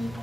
What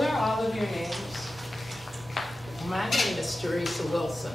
are all of your names? My name is Teresa Wilson.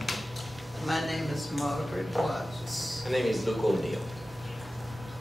My name is Margaret Watts. My name is Luke O'Neill.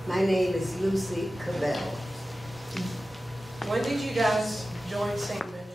My name is Lucy Cabell. When did you guys join St. Benedict?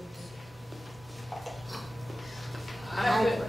I've been,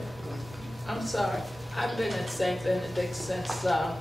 I'm sorry, I've been at St. Benedict since, uh,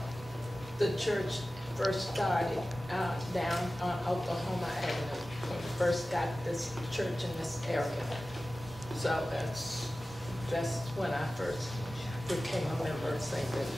the church first started, uh, down on Oklahoma Avenue. When we first got this church in this area. So that's, that's when I first became a member of St. Benedict.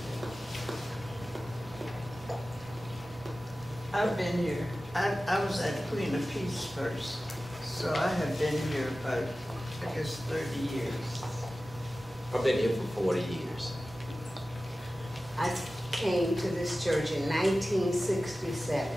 I've been here, I, I was at Queen of Peace first, so I have been here about, I guess, thirty years. I've been here for 40 years. I came to this church in 1967.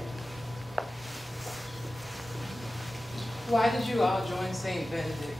Why did you all join St. Benedict?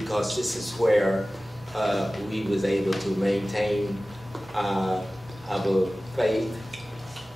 because this is where uh, we was able to maintain uh, our faith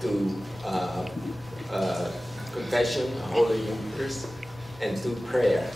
through uh, uh, confession, Holy Eucharist, and through prayer.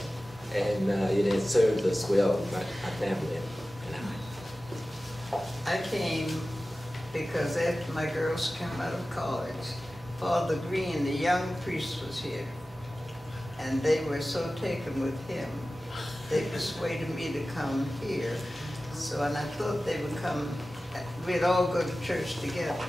And uh, it has served us well, my, my family and I. I came because after my girls came out of college, Father Green, the young priest, was here. And they were so taken with him, they persuaded me to come here. So, and I thought they would come, we'd all go to church together.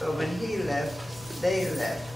But when he left, they left.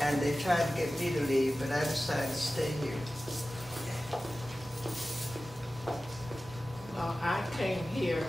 And they tried to get me to leave, but I decided to stay here. Well, I came here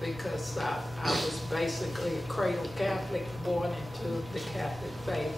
because I, I was basically a cradle Catholic, born into the Catholic faith.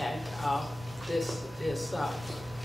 And, uh, this is, uh,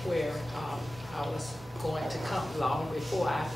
where, um, I was going to come long before I,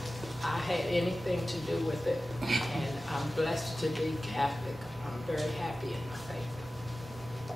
I had anything to do with it. And I'm blessed to be Catholic. I'm very happy in my faith.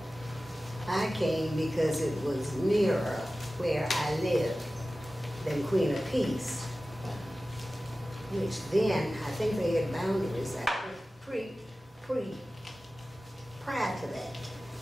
I came because it was nearer where I lived than Queen of Peace. Which then, I think they had boundaries, think, pre, pre, prior to that,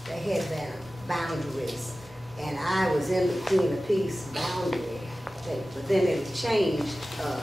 they had their boundaries. And I was in between the Peace boundary, but then it changed, uh,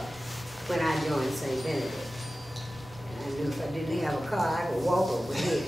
when I joined St. Benedict. And I knew if I didn't have a car, I could walk over here.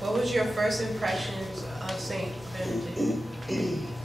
What was your first impressions of St. Benedict?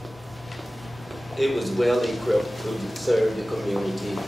It was well equipped to serve the community.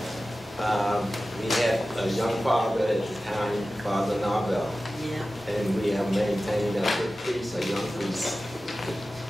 Um, We had a young father at the time, Father Narvel, Yeah. and we have maintained a good priest, a young priest,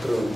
through,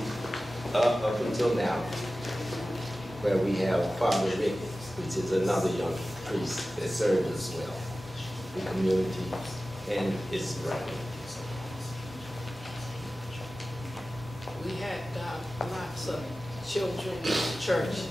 up, up until now, where we have Father Rick, which is another young priest that serves as well, the community and its brother. We had uh, lots of children in church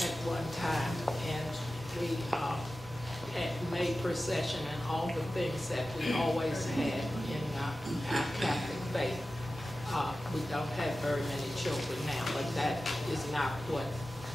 at one time, and we uh, had made procession and all the things that we always had in uh, our Catholic faith. Uh, We don't have very many children now, but that is not what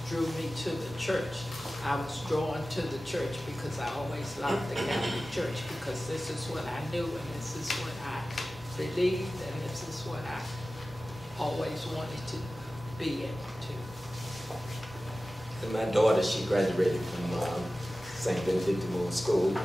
drew me to the church. I was drawn to the church because I always loved the Catholic Church, because this is what I knew, and this is what I believed, and this is what I always wanted to be able to. And my daughter, she graduated from um, St. Benedict Moor School,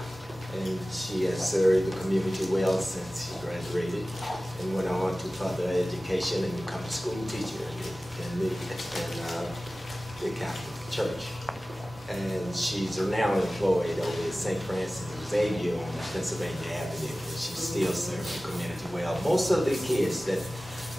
and she has served the community well since she graduated, and went on to further education and become a school teacher in the, in uh, the Catholic Church. And she's a now employed over at St. Francis Xavier on Pennsylvania Avenue, and she still serves the community well. Most of the kids that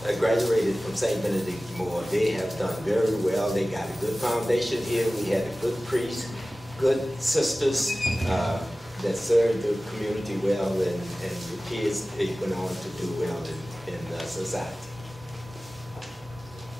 uh, graduated from St. Benedict Moor, they have done very well. They got a good foundation here. We had a good priest, good sisters uh, that served the community well, and, and the kids, they went on to do well in, in uh, society.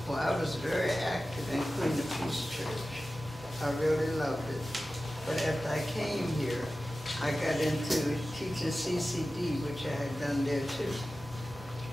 Well, I was very active in Queen of Peace Church. I really loved it. But after I came here, I got into teaching CCD, which I had done there too.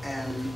And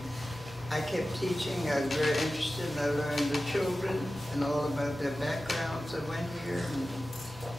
I kept teaching, I was very interested, and I learned the children and all about their backgrounds that went here and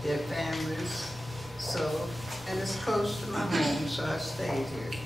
their families. So, and it's close to my home, so I stayed here.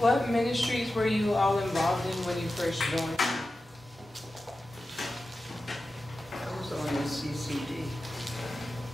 What ministries were you all involved in when you first joined? I was on the CCD.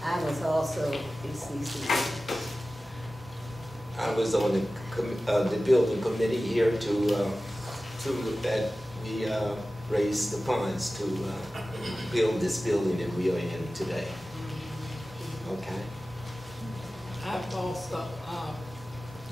I was also in CCD. I was on the, uh, the building committee here to, uh, to, that we, uh, raised the funds to, uh, build this building that we are in today. Okay? I've also uh,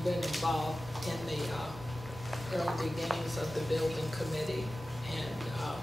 been involved in the uh, early beginnings of the building committee. And uh,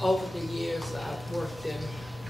over the years, I've worked in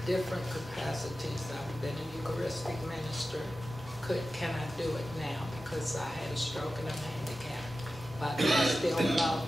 different capacities. I've been a Eucharistic minister. Could, can I do it now because I had a stroke and I'm handicapped? But I still love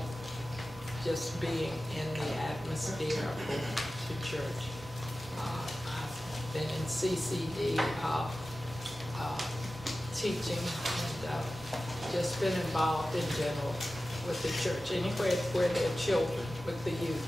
just being in the atmosphere of the church. Uh, I've been in CCD, uh, uh, teaching, and uh, just been involved in general with the church, anywhere where there are children, with the youth.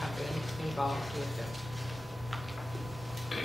I've been involved with them.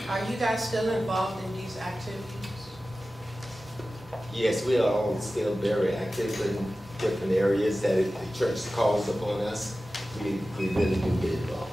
Are you guys still involved in these activities? Yes, we are all still very active in different areas that the church calls upon us. We, we really do get involved.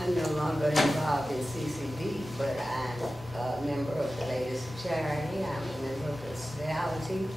I'm no longer involved in CCD, but I'm a member of the Ladies Charity, I'm a member of Hospitality.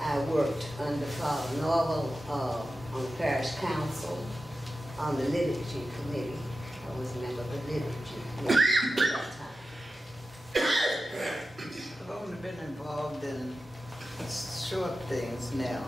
I worked under Father Norval, uh, on parish council, on the liturgy committee. I was a member of the liturgy committee at that time. I've only been involved in short things now,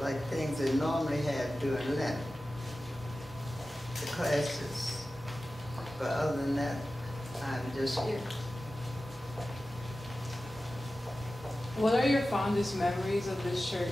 like things they normally have during Lent, the classes. But other than that, I'm just here. What are your fondest memories of this church?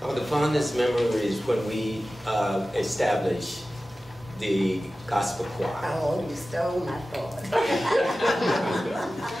Oh, the fondest memory is when we uh, established the gospel choir. Oh, you stole my thought.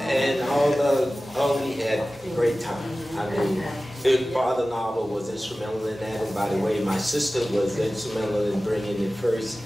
And all the, all we had great time. I mean, it- Father Novel was instrumental in that, and by the way, my sister was instrumental in bringing the first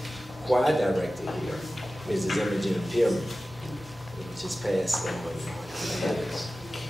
choir director here, Mrs. Imogen Pearman, which is passed on.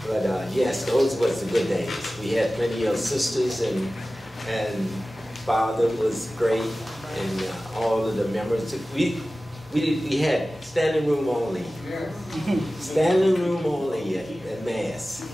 But, uh, yes, those was the good days. We had many of sisters and, and father was great, and uh, all of the members, we, we, we had standing room only. Standing room only at, at mass.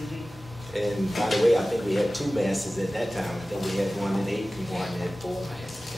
And by the way, I think we had two masses at that time. I think we had one at eight and one at, Four masses.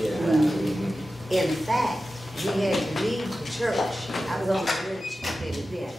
yeah. mhm. In fact, we had to leave the church, I was on the church committee then.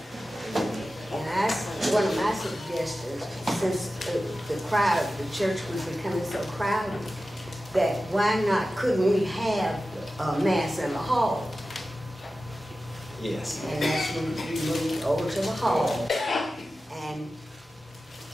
And I, one of my suggestions, since the, the crowd, the church was becoming so crowded, that why not, couldn't we have a mass in the hall? Yes. And that's when we moved over to the hall. And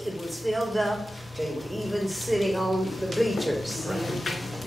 it was filled up, they were even sitting on the bleachers.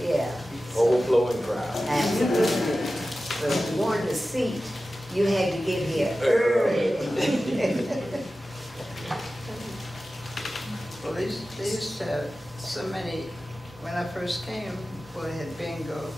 Yeah. Overflowing crowd. Absolutely. But if you wanted a seat, you had to get here uh, uh, uh, early. Well, they used, they used to have so many, when I first came, well, they had bingo,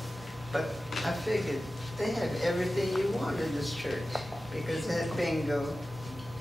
but I figured they have everything you want in this church, because they had bingo.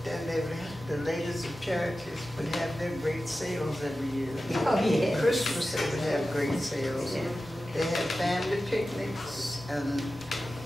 Then they would have, the ladies of charities would have their great sales every year. Oh, yeah. Christmas, they would have great sales. They had family picnics and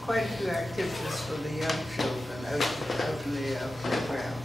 quite a few activities for the young children out, out in the uh, playground.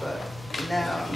But now,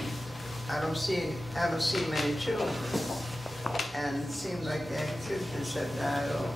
I don't see, I don't see many children. And it seems like the activities have died off.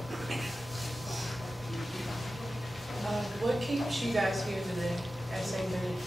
Uh, What keeps you guys here today at St. Benedict?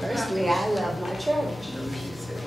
Personally, I love my church. So she said,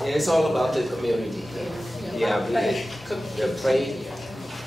Yeah, it's all about the community. Yeah, we had the faith,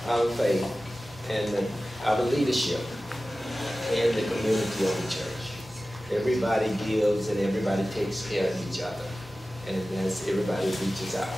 our faith, and the- our leadership, and the community of the church. Everybody gives and everybody takes care of each other, and as everybody reaches out.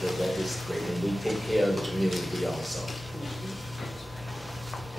So that is great, and we take care of the community also.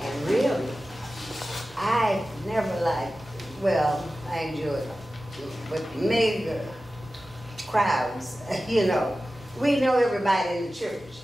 And really, I never liked, well, I enjoyed, but mega crowds, you know. We know everybody in the church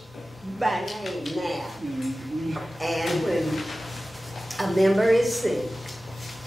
by name now. And when a member is sick,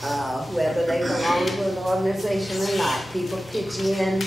uh, whether they belong to an organization or not, people pitch in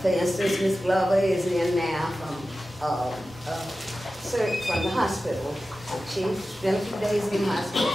for instance, Ms. Glover is in now from, uh, uh, from the hospital. She's spent a few days in the hospital.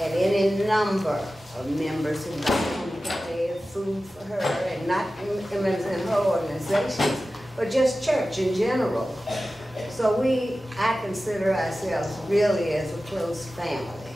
And any number of members who prepare food for her and not in- members in her organizations, but just church in general. So we, I consider ourselves really as a close family.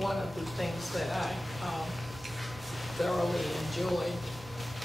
One of the things that I um, thoroughly enjoyed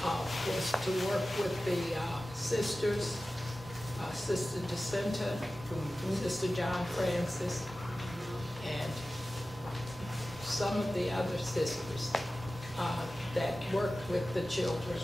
uh, was to work with the uh, sisters, uh, Sister Jacinta, Sister John Francis, and some of the other sisters uh, that worked with the children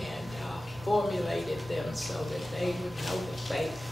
and uh, formulated them so that they would know the faith.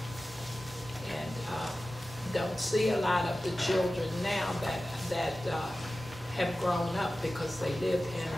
And uh, don't see a lot of the children now that, that have grown up because they live in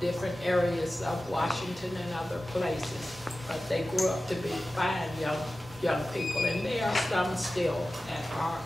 different areas of Washington and other places. But they grew up to be fine young, young people, and there are some still that are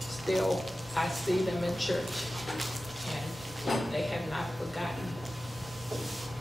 still, I see them in church. And they have not forgotten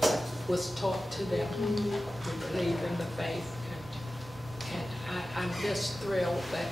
what was taught to them to believe in the faith. And and I, I'm just thrilled that,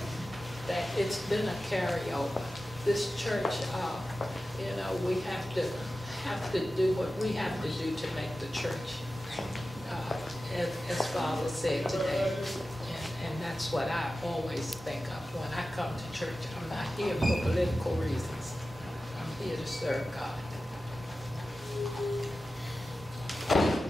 that it's been a carryover. This church, uh, you know, we have to, have to do what we have to do to make the church, uh, as, as Father said today. And, and that's what I always think of when I come to church. I'm not here for political reasons. I'm here to serve God.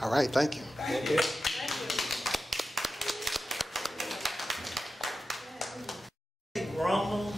All right, thank you. thank you. grumble,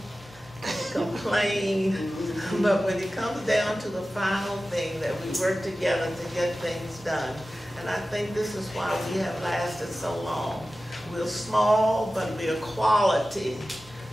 complain, but when it comes down to the final thing, that we work together to get things done. And I think this is why we have lasted so long. We're small, but we're quality,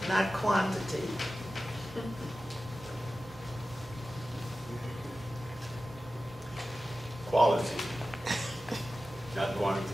not quantity. quality, not quantity.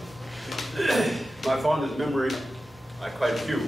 My fondest memory, I quite a few.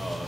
Uh,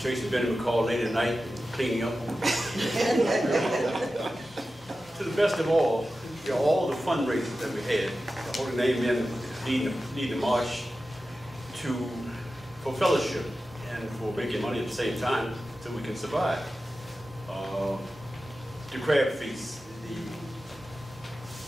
Chasing Benny McCall late at night, cleaning up. To the best of all, you know, all the fundraisers that we had, the Holy Name in, leading, leading the march to, for fellowship and for making money at the same time so we can survive. Uh, the crab feast, the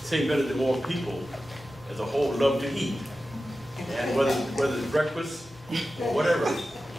St. Benedict Moor people as a whole love to eat. And whether, whether it's breakfast or whatever,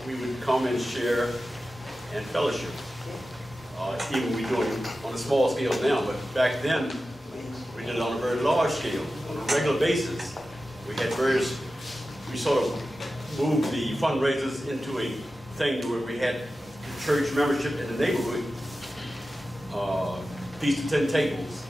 we would come and share and fellowship. Uh, even we do it on a small scale now, but back then, we did it on a very large scale, on a regular basis. We had various, we sort of moved the fundraisers into a thing where we had church membership in the neighborhood, uh, Feast of Ten Tables,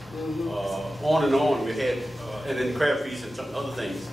uh, on and on. We had, uh, and then crab feast and some other things.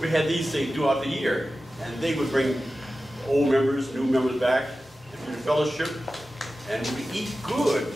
We had these things throughout the year, and they would bring old members, new members back, and we fellowship, and we eat good.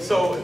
so,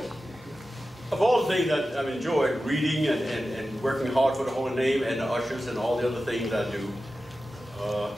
of all the things that I've enjoyed, reading and, and, and working hard for the Holy Name and the ushers and all the other things I do, uh,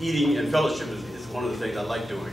eating and fellowship is, is one of the things I like doing.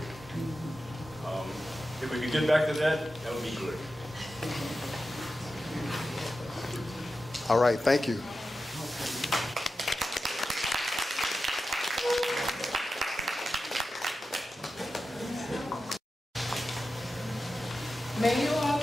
Um, If we could get back to that, that would be good. All right, thank you.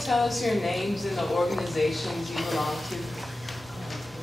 Tell us your names and the organizations you belong to?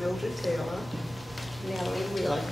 Mildred Taylor, Nellie Williams.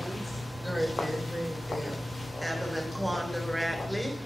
Evelyn Quanda Ratley,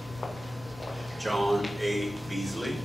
John A. Beasley,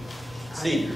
Senior.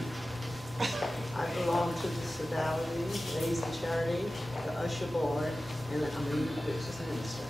I belong to the Sodalities, Lazy Charity, the Usher Board, and I'm a youth business minister.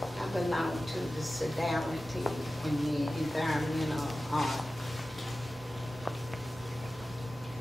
I belong to the Sodality and the Environmental Art.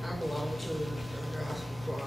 I belong to the Gospel Choir.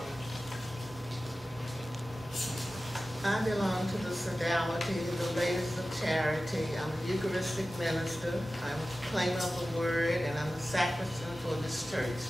I belong to the Sodality, the Ladies of charity. I'm a Eucharistic minister. I'm a claimer of the word, and I'm a sacristan for this church.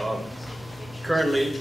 Um, Currently,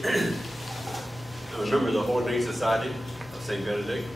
I'm a member of the Ordaining Society of St. Benedict,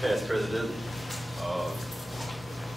past president, uh,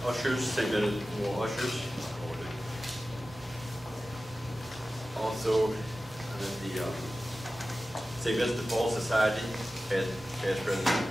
ushers, St. Benedict War ushers. Also, the um, St. Vincent Paul Society, past, past president.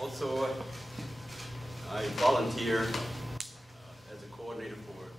Also, I volunteer uh, as a coordinator for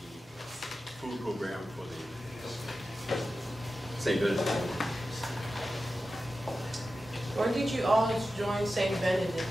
the food program for the St. Benedict. Where did you all join St. Benedict?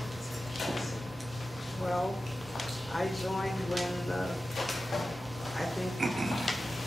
Well, I joined when, I think,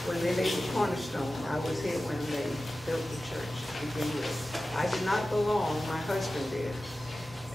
when they laid the cornerstone. I was here when they built the church to begin with. I did not belong, my husband did,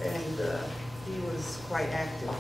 and uh, he was quite active.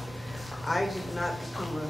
I did not become a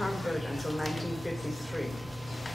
convert until 1953.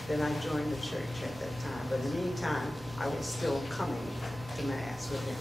Then I joined the church at that time, but in the meantime, I was still coming to Mass with him.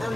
I'm a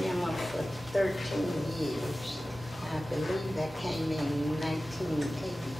member for thirteen years. I believe that came in nineteen eighty.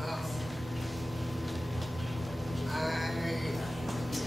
Um, I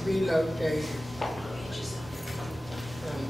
relocated from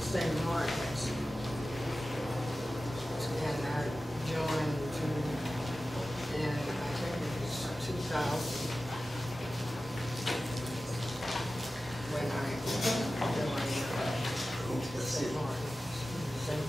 St. Martin's. And I joined to, in, I think it was two thousand. When I joined St. Martin's. St.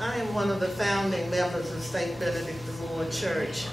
I am one of the founding members of St. Benedict the Moor Church.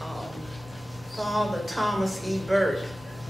Um, Father Thomas E. Burt,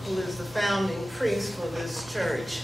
who is the founding priest for this church,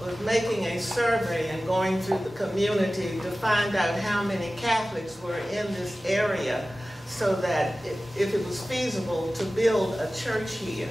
was making a survey and going through the community to find out how many Catholics were in this area so that if it was feasible to build a church here.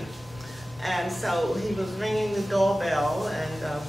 And so he was ringing the doorbell and uh,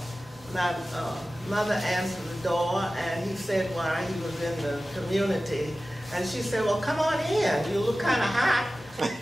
my uh, mother answered the door and he said why he was in the community. And she said, well, come on in, you look kind of hot,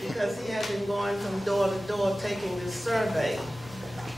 because he had been going from door to door taking this survey.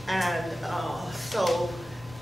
And uh, so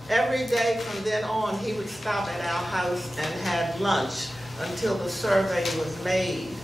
every day from then on, he would stop at our house and have lunch until the survey was made.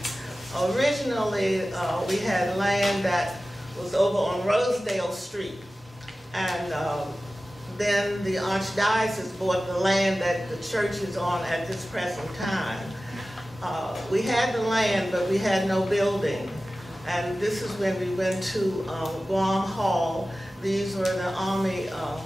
Originally, uh, we had land that was over on Rosedale Street. And um, then the archdiocese bought the land that the church is on at this present time. Uh, We had the land, but we had no building. And this is when we went to um, Guam Hall. These were the Army um,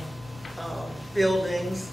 uh, buildings,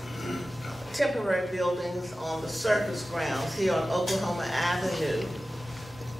temporary buildings on the circus grounds here on Oklahoma Avenue.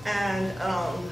And um,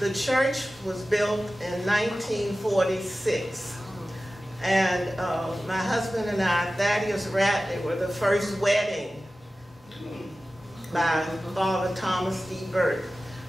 the church was built in 1946. And uh, my husband and I, Thaddeus Ratley, were the first wedding by Father Thomas D. Burt.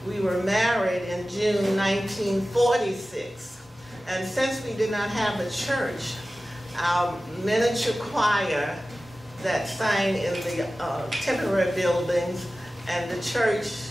We were married in June 1946. And since we did not have a church, our miniature choir that sang in the uh, temporary buildings and the church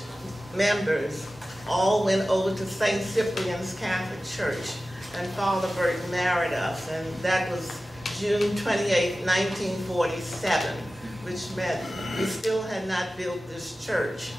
members all went over to St. Cyprian's Catholic Church. And Father Burt married us, and that was June 28, 1947, which meant we still had not built this church.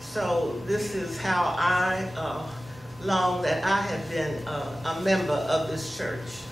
So this is how I, uh, long that I have been uh, a member of this church.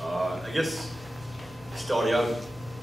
Uh, I guess started out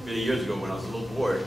many years ago when I was a little boy,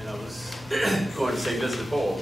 and I was going to St. Vincent Paul.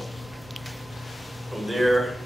From there,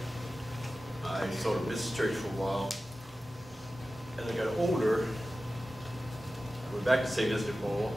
I sort of missed church for a while. As I got older, I went back to St. Vincent Paul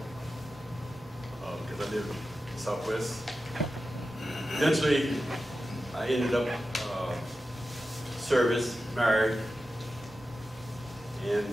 because I lived in Southwest. Eventually, I ended up uh, service, married, and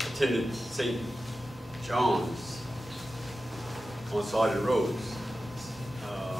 attended St. John's on Sargent Roads. Uh,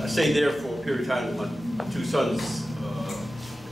I- stayed there for a period of time. My two sons uh,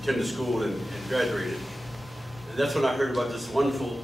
attended school and and graduated. And that's when I heard about this wonderful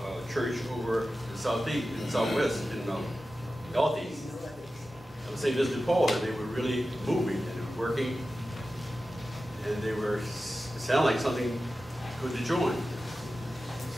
uh, church over in the southeast, in southwest, in um, northeast. I would say visited Paul, and they were really moving and they were working, and they were, it sounded like something good to join.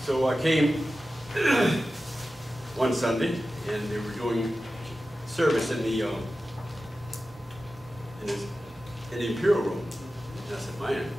So I came one Sunday, and they were doing service in the, um, in the, in the Imperial Room. And I said, man.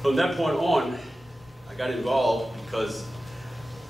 From that point on, I got involved because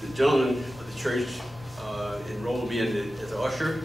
the gentleman of the church uh, enrolled me in the, as an usher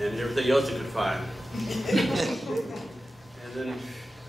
and everything else he could find. and then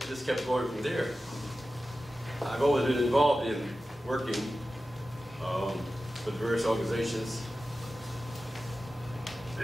I just kept going from there. I've always been involved in working um, with various organizations.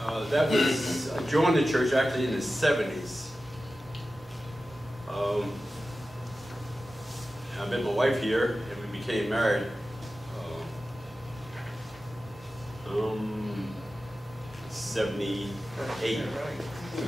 uh, that was, I joined the church actually in the 70s. Um, I met my wife here and we became married. Uh, um, 78.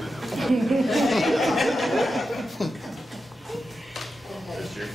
That's true.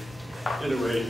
Anyway,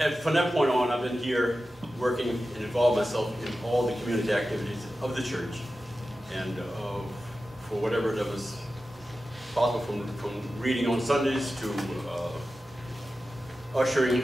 and from that point on, I've been here working and involved myself in all the community activities of the church. And uh, for whatever that was possible, from, from reading on Sundays to uh, ushering,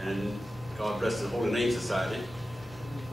and God bless the Holy Name Society,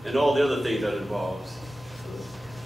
and all the other things that involves.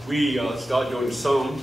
We uh, started doing some,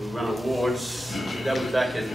we ran awards, that was back in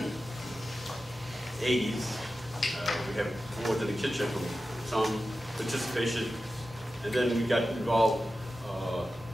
80s. We have awards in the kitchen from some participation, and then we got involved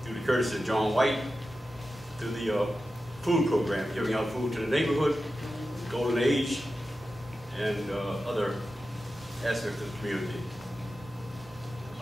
through the courtesy of John White, through the uh, food program, giving out food to the neighborhood, Golden Age, and uh, other aspects of the community.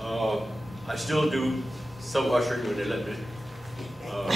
Uh, I still do some ushering when they let me. Uh,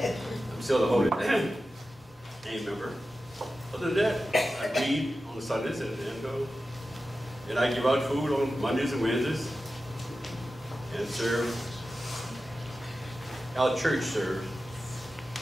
I'm still a holy name member. Other than that, I read on Sundays and, and, uh, and I give out food on Mondays and Wednesdays and serve. Our church serves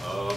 uh,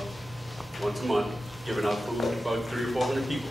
once a month, giving out food to about three or four hundred people.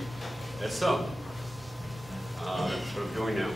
That's some. Uh, that's what I'm doing now.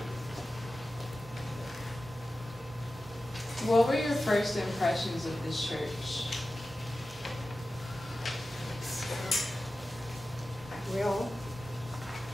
What were your first impressions of this church? Well,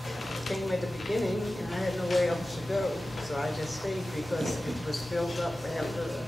I came at the beginning and I had nowhere else to go, so I just stayed because it was filled up after the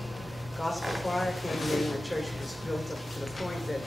gospel choir came in, the church was built up to the point that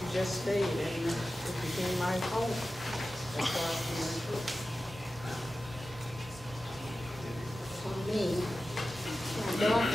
you just stayed and it became my home. As far as being. For me, my daughter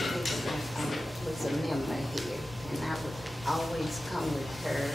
was a, member here, and I would always come with her,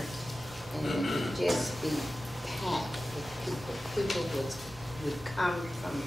and just be packed people. Would, would come from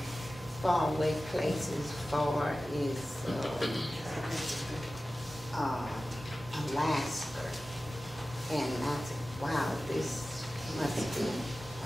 faraway places, far as, uh, uh, Alaska. And I said, wow, this must be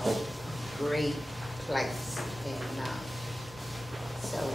a great place. And, uh, so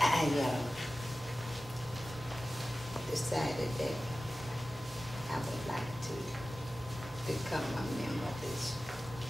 I, uh, decided that I would like to become a member of this,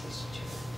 this church.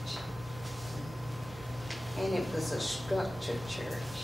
And it was a structured church.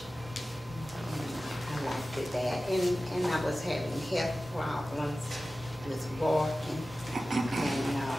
And I liked it that. And, and I was having health problems with walking. And, uh,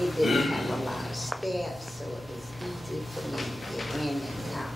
it didn't have a lot of steps, so it was easy for me to get in and out.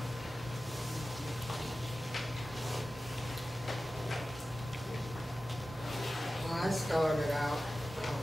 When I started out, um,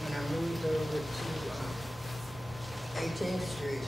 when I moved over to 18th Street,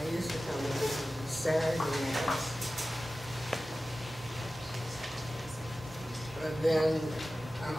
I used to come to visit on Saturday nights. But then, um,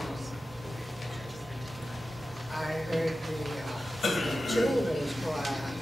I heard the uh, children's choir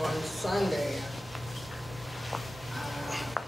one Sunday. Uh,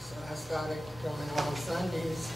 so I started coming on Sundays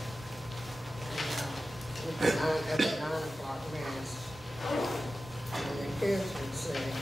uh, at the nine o'clock kids would sing.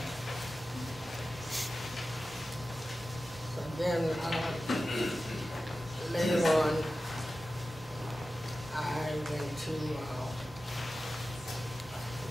then, uh, later on, I went to, uh,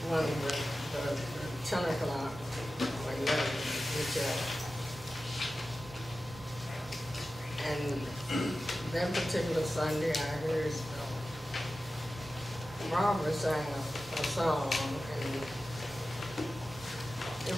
one of the, the, the ten o'clock, or eleven, whichever. And that particular Sunday, I heard, uh, Barbara sang a, a song,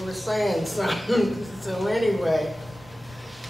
was saying something, so anyway,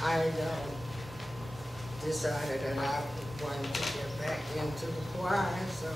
I, uh, decided that I wanted to get back into the choir, so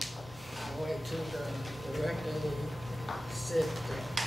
I went to the director and said, uh,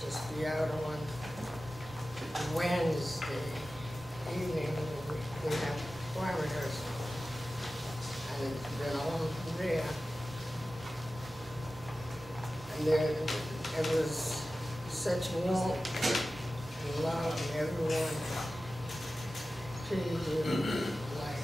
just be out on Wednesday evening, we we have choir rehearsal. And then on from there, and there, it was such warmth and love, and everyone treated you like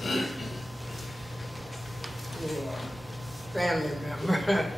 you were family member.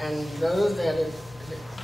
And those that are,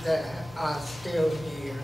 that are still here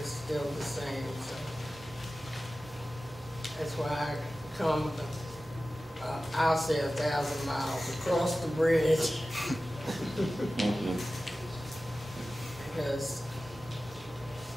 is still the same, so. That's why I come, uh, I'll say a thousand miles across the bridge. Because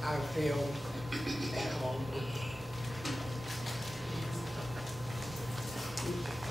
I feel at home.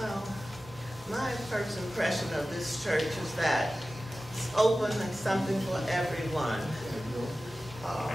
Well, my first impression of this church is that it's open and something for everyone. Um,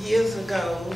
Years ago,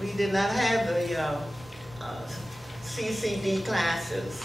we did not have the uh, uh, CCD classes.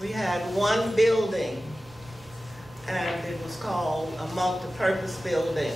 We had one building, and it was called a multi-purpose building.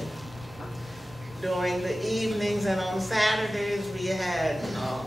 During the evenings and on Saturdays, we had um,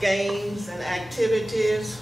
games and activities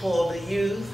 for the youth.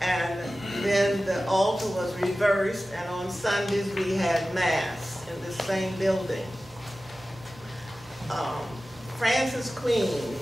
And then the altar was reversed, and on Sundays, we had mass in the same building. Um, Frances Queen,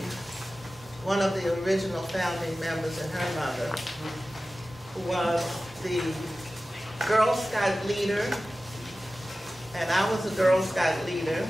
one of the original founding members and her mother, was the Girl Scout leader, and I was a Girl Scout leader.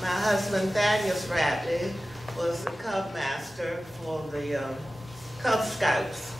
My husband Thaddeus Ratley was the Cub Master for the um, Cub Scouts.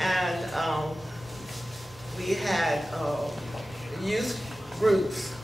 And um, we had uh, youth groups.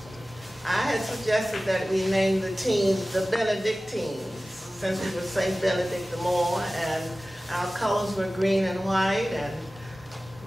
I had suggested that we name the team the Benedictines, since we were St. Benedict the Moor, and our colors were green and white, and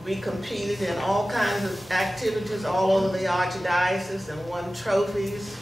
we competed in all kinds of activities all over the archdiocese and won trophies.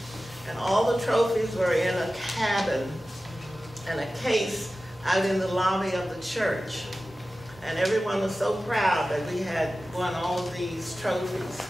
And all the trophies were in a cabin and a case out in the lobby of the church. And everyone was so proud that we had won all these trophies.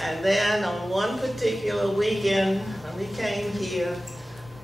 And then on one particular weekend, when we came here,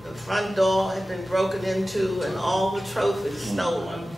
the front door had been broken into and all the trophies stolen.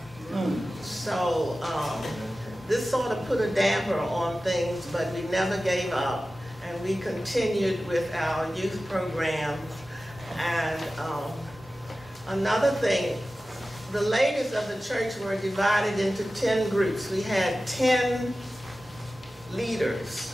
So um, this sort of put a damper on things, but we never gave up. And we continued with our youth programs. And um, another thing, the ladies of the church were divided into 10 groups. We had 10 leaders.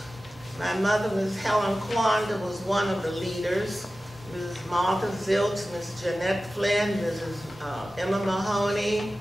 My mother, Ms. Helen Quanda, was one of the leaders. Mrs. Martha Zilch, Ms. Jeanette Flynn, Mrs. uh, Emma Mahoney.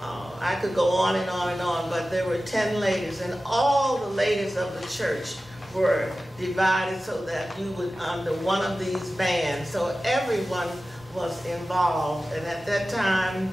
Uh, I could go on and on and on, but there were 10 ladies, and all the ladies of the church were divided so that you would under one of these bands. So everyone was involved, and at that time,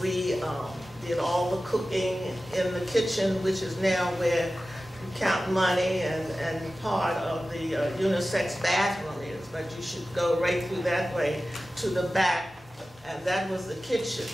we um, did all the cooking in the kitchen, which is now where you count money and, and part of the uh, unisex bathroom is, but you should go right through that way to the back, and that was the kitchen.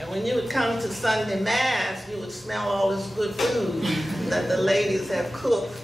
And when you would come to Sunday Mass, you would smell all this good food that the ladies have cooked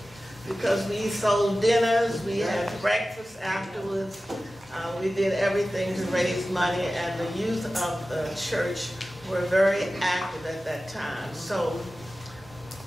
because we sold dinners, we had breakfast afterwards, uh, we did everything to raise money, and the youth of the church were very active at that time. So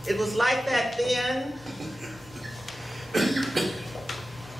it was like that then.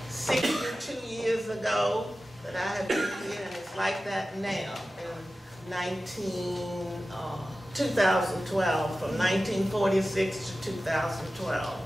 62 years ago that I have been here, and it's like that now in 19, uh, 2012, from 1946 to 2012.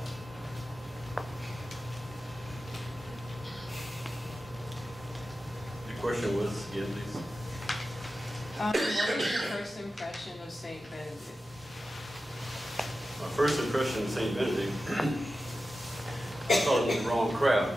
The question was, again, please? Um, what was your first impression of Saint Benedict? My first impression of St. Benedict, I thought it was the wrong crowd.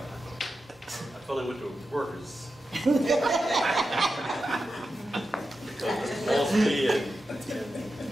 I thought it went to workers. Mr. And, and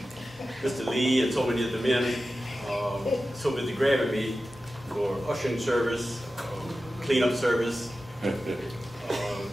Mr. Lee and so many of the men, um, so busy grabbing me for ushering service, um, cleanup service, um,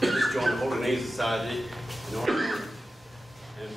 just joined the Holy Name Society, you know, and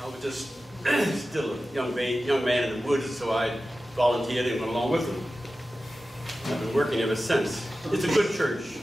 I was just still a young man, young man in the woods, so I volunteered and went along with them. I've been working ever since. It's a good church,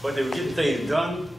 but they were getting things done,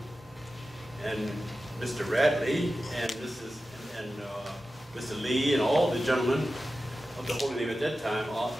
and Mr. Ratley and Mrs. and, and uh, Mr. Lee and all the gentlemen of the Holy Name at that time, uh, uh,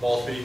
Ballsby,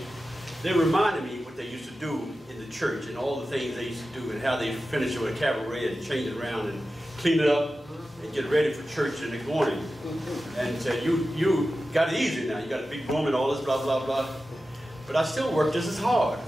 they reminded me what they used to do in the church and all the things they used to do and how they finish with a cabaret and change it around and clean it up and get ready for church in the morning. And uh, you you got it easy now. You got a big room and all this blah blah blah. But I still work just as hard.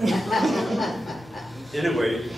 anyway,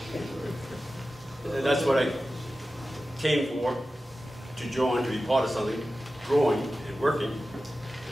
that's what I came for to join to be part of something growing and working.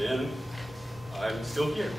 And I'm still here.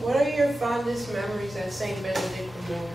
What are your fondest memories at St. Benedict Memorial?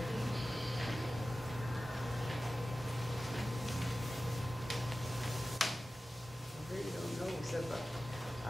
I really don't know, except I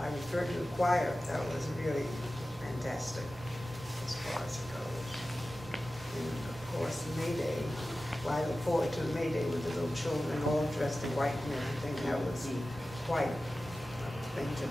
I refer to the choir, that was really fantastic as far as it goes. Course, May Day, well, I look forward to May Day with the little children all dressed in white and everything, that was quite a thing to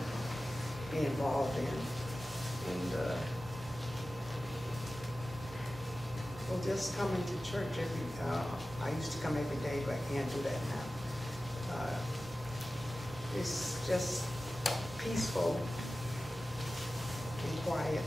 be involved in. And, uh, well, just coming to church every, uh, I used to come every day, but I can't do that now. Uh, it's just peaceful and quiet,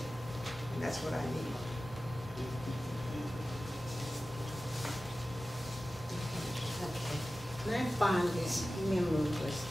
and that's what I need. My fondest memory was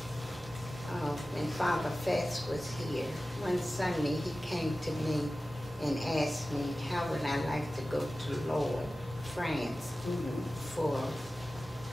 uh, when Father Fest was here. One Sunday, he came to me and asked me, how would I like to go to Lourdes, France, for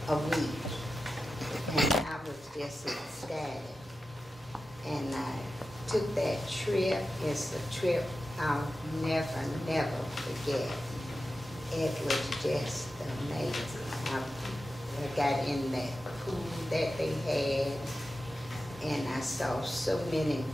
a week? And I was just ecstatic. And I took that trip. It's a trip I'll never, never forget. It was just amazing. I I got in that pool that they had, and I saw so many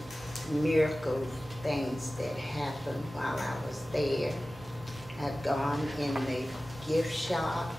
miracle things that happened while I was there. I've gone in the gift shop,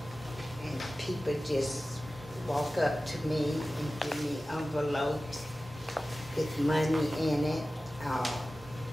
and people just walk up to me and give me envelopes with money in it. Uh,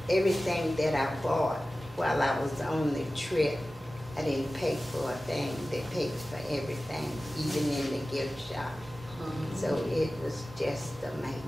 everything that I bought while I was on the trip, I didn't pay for a thing. They paid for everything, even in the gift shop. Uh-huh. So it was just amazing.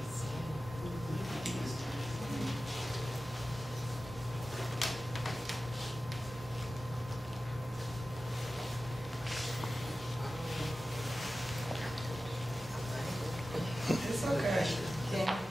It's okay.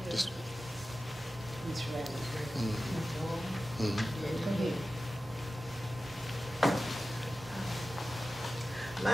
Just-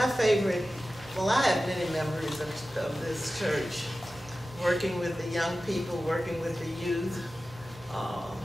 My favorite, well, I have many memories of, of this church, working with the young people, working with the youth. Um,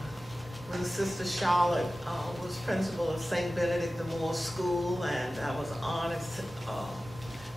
When Sister Charlotte uh, was principal of St. Benedict the Moor School, and I was honored uh,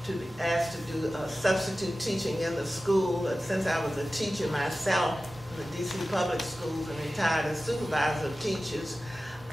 to be asked to do uh, substitute teaching in the school. And since I was a teacher myself in the DC Public Schools and retired as supervisor of teachers,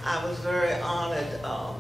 I was very honored um,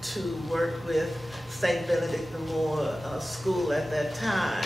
to work with St. Benedict the Moor uh, School at that time.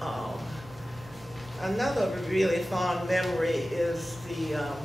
Um, Another really fond memory is the um,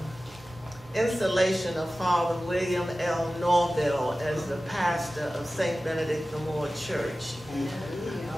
installation of Father William L. Norvel as the pastor of St. Benedict the Moor Church.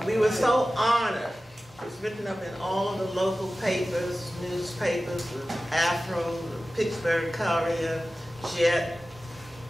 We were so honored. It was written up in all of the local papers, newspapers, the Afro, the Pittsburgh Courier, Jet,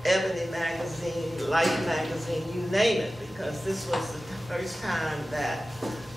Ebony Magazine, Life Magazine, you name it, because this was the first time that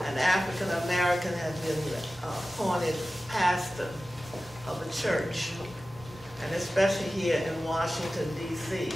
an African American had been uh, appointed pastor of a church. and especially here in Washington DC.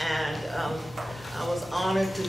And um, I was honored to,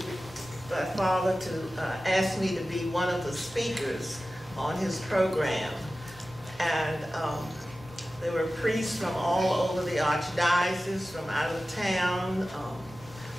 by Father to uh, ask me to be one of the speakers on his program. And um, there were priests from all over the archdiocese, from out of town. Um,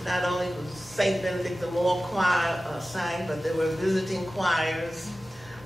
Not only was St. Benedict the Moor Choir uh, sang, but there were visiting choirs.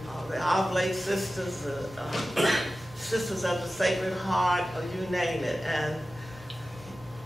Uh, The Oblate Sisters, the um, Sisters of the Sacred Heart, or you name it. And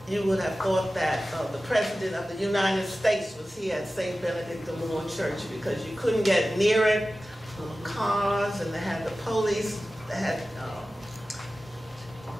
you would have thought that uh, the President of the United States was here at St. Benedict the Moor Church because you couldn't get near it. uh, Cars, and they had the police, they had um,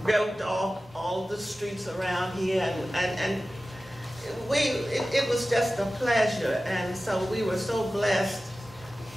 roped off all the streets around here, and, and, and we, it, it was just a pleasure, and so we were so blessed.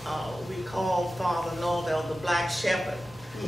Uh, we called Father Norvel the Black Shepherd,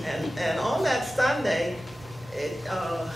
and, and on that Sunday, it, uh,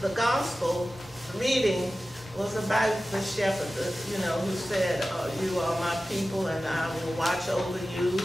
the gospel reading was about the shepherd, you know, who said, uh, "You are my people, and I will watch over you."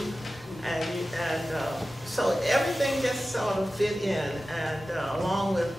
And, and uh, so everything just sort of fit in, and uh, along with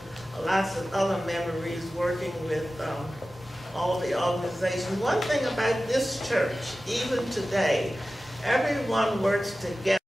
lots of other memories working with um, all the organizations. One thing about this church, even today, everyone works together.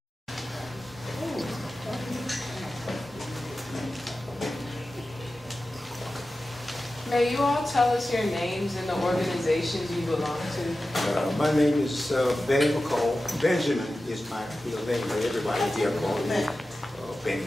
May you all tell us your names and the organizations you belong to? Uh, My name is uh, Benny McCall. Benjamin is my real name, but everybody here calls me uh, Benny.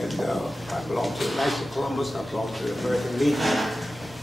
And uh, I belong to the Knights of Columbus, I belong to the American Legion,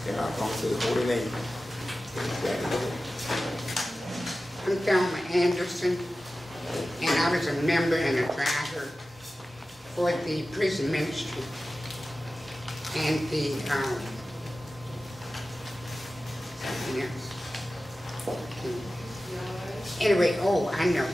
and I belong to the Holy Name. And that is it. I'm Thelma Anderson, and I was a member and a driver for the prison ministry. And the, um. Anyway, oh, I know.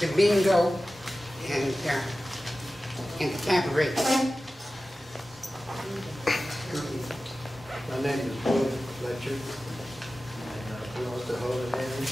The bingo and, uh, and the cabaret. My name is Bud Fletcher, and I belong to Holy Name.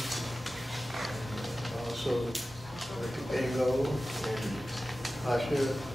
And Also, at Bingo and Usher.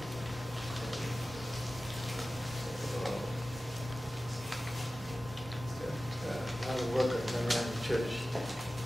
Was working around the church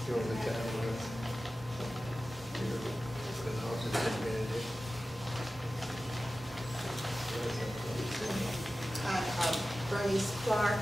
during the time when, you know, when I was in. Benedict. I'm um, Bernice Clark,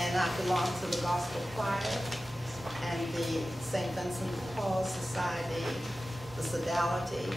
and I belong to the Gospel Choir and the St. Vincent de Paul Society, the Sodality,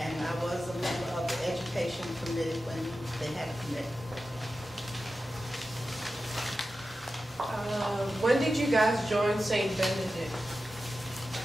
and I was a member of the Education Committee when they had a committee. Uh, When did you guys join St. Benedict?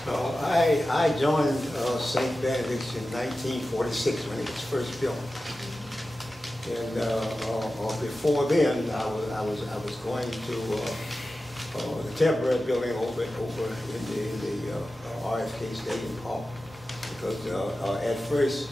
Uh, I, I joined uh, St. Benedict's in 1946 when it was first built. And uh, uh, uh, before then, I was, I was, I was going to uh, the temporary building over, over in the, in the RFK Stadium Park. Because at first,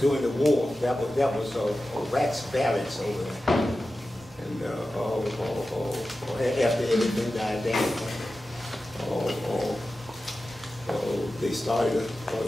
during the war, that was, that was uh, uh, Rats Barracks over there. Uh, uh, uh, uh, after everything died down, uh, uh, uh, they started a, a,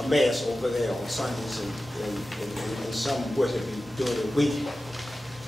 a, a mass over there on Sundays and, and, and, and some worship during the week.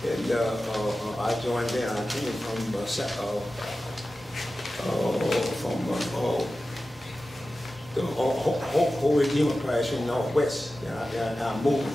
And uh, uh, I joined there. I came from uh, uh, uh, from uh, uh, the Ho- Ho- Ho- Holy Redeemer Parish in Northwest. And I, and I moved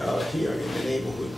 uh, here in the neighborhood,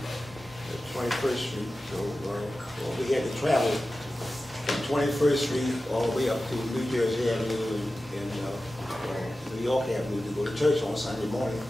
21st Street. So uh, uh, we had to travel from 21st Street all the way up to New Jersey Avenue and, and uh, New York Avenue to go to church on Sunday morning.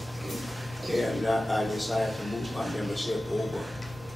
And I, I decided to move my membership over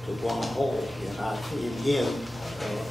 to Guam Hall. And I came in, uh,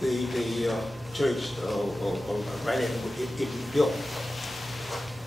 the, the uh, church, uh, uh, uh, right after it, it was built.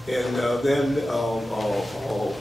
And uh, then, uh, uh, uh,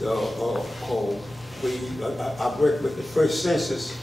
the, uh, we, I, I worked with the first census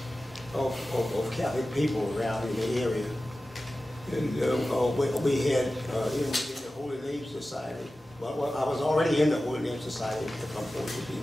of, of, of Catholic people around in the area. And uh, uh, we, we had uh, in, in the Holy Name Society, well, well, I was already in the Holy Name Society I'm to be.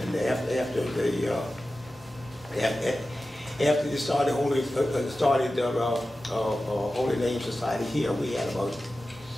And after, after the, uh, after, they started Holy, uh, uh, started the uh, Holy Name Society here, we had about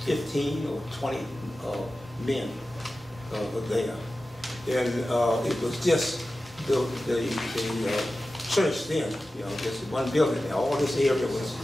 15 or 20 uh, men there. And uh, it was just the, the, the uh, church then, you know, just one building. All this area was,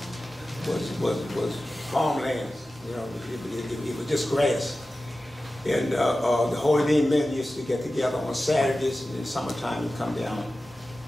was, was, was farmland, you know, it, it, it was just grass. And uh, uh, the Holy Name men used to get together on Saturdays and in summertime and come down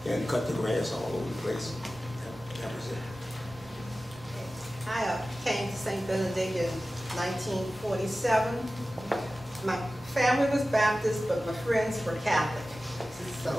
and cut the grass all over the place. That, that was it. I came to St. Benedict in 1947. My family was Baptist, but my friends were Catholic. So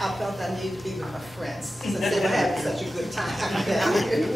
I felt I needed to be with my friends since they were having such a good time down here.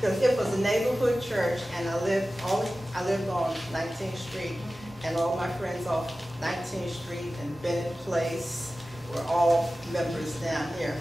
Because it was a neighborhood church and I lived, all, I lived on 19th Street and all my friends off 19th Street and Bennett Place were all members down here.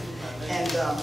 And um,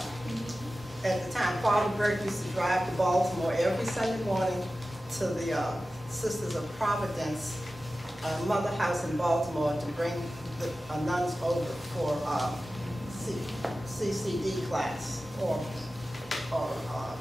at the time, Father Burke used to drive to Baltimore every Sunday morning to the uh, Sisters of Providence uh, Mother House in Baltimore to bring the uh, nuns over for uh, C- CCD class or or uh,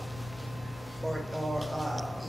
or or, uh,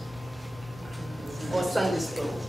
or Sunday school.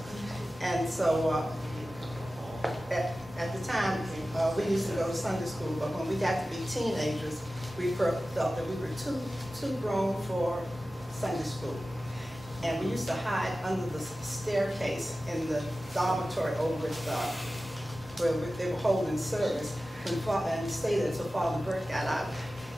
And so uh, at, at the time, uh, we used to go to Sunday school, but when we got to be teenagers, we felt felt that we were too, too grown for Sunday school. And we used to hide under the staircase in the dormitory over at, uh, where they were holding service, and and stay there until Father Burke got out,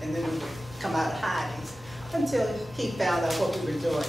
and then we would come out of hiding, until he found out what we were doing.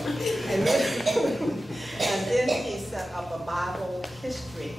And then, and then he set up a Bible history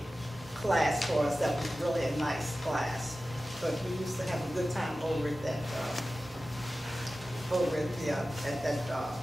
class for us that was really a nice class. But we used to have a good time over at that, uh, over at the, uh, at that, uh,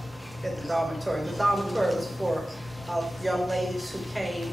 at the dormitory. The dormitory was for uh, young ladies who came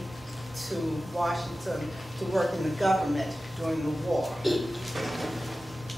to Washington to work in the government during the war.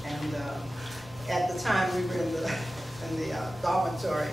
And uh, at the time, we were in the, in the uh, dormitory.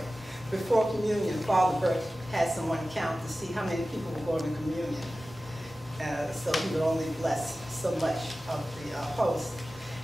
Before communion, Father Burke had someone count to see how many people were going to communion. Uh, So he would only bless so much of the uh, host.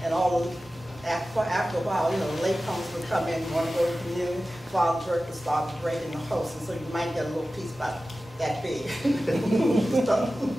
And all of, after, after a while, you know, the latecomers would come in, want to go to communion. Father Burke would start breaking the host, and so you might get a little piece about that big.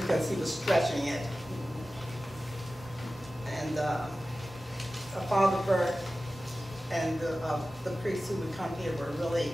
Because he was stretching it. And uh, Father Burke and the, uh, the priests who would come here were really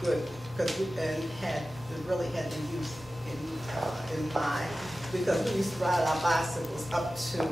good, because we, and had, really had the youth in, uh, in mind, because we used to ride our bicycles up to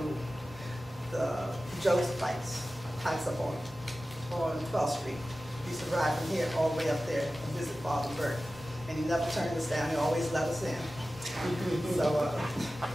the Joe's Place, Heights up on, on 12th Street. We used to ride from here all the way up there and visit Father Burke, and he never turned us down, he always let us in. So, uh,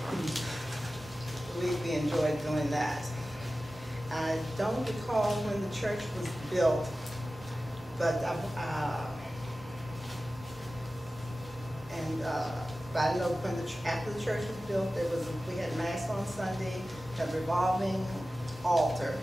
we, we enjoyed doing that. I don't recall when the church was built, but, uh, and, uh, but I know when the, after the church was built, there was, a- we had mass on Sunday, a revolving altar.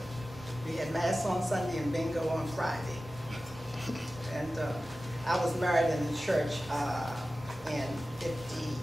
We had mass on Sunday and bingo on Friday. And, uh, I was married in the church, uh, in fifty-five.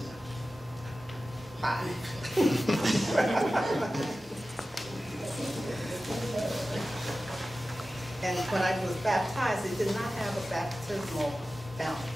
And when I was baptized, it did not have a baptismal fountain.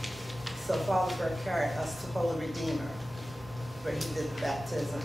So Father Burke carried us to Holy Redeemer, where he did the baptism.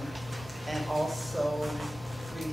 And also, we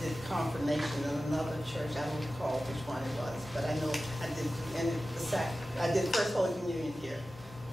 did confirmation in another church, I don't recall which one it was, but I know I did, and the sac, I did first Holy Communion here,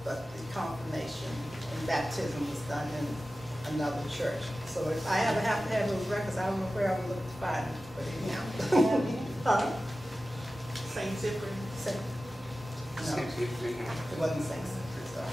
but the confirmation and baptism was done in another church. So if I ever have to have those records, I don't know where I would look to find them, but anyhow. Huh? Saint Cyprian? Saint, no, it wasn't Saint Cyprian, so,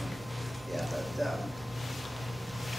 yeah, but, um, it was just-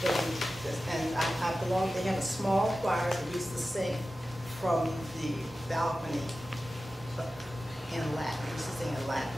and I, I belong, they have a small choir that used to sing from the balcony in Latin, used to sing in Latin,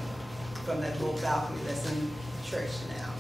from that little balcony that's in church now.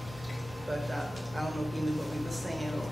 But, uh, I don't know if you knew what we were singing, or,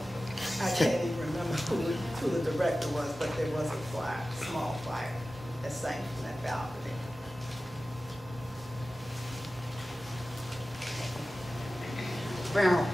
I can't even remember who, who the director was, but there was a choir, small choir that sang from that balcony. Well,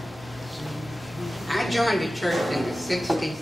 I joined the church in the sixties,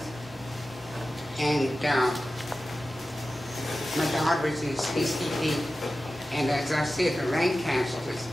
and, uh, my daughter was in CCD, and as I said, the Lancasters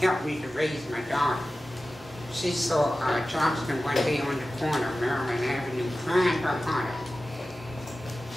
helped me to raise my daughter. she saw uh, Johnston one day on the corner of Maryland Avenue crying her heart out.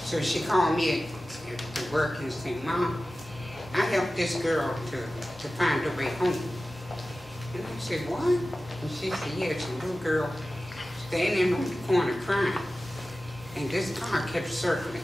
So she called me at, at the work and said, Mom, I helped this girl to, to find her way home. And I said, what? And she said, yes, a little girl standing on the corner crying. And this car kept circling.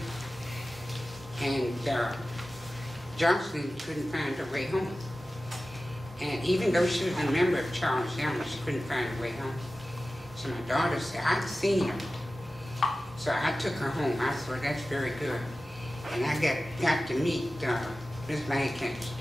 And uh, Jocelyn couldn't find her way home. And even though she was a member of Charles Young, she couldn't find her way home. So my daughter said, I've seen her. So I took her home. I thought, that's very good. And I got, got to meet uh, Miss Lancaster.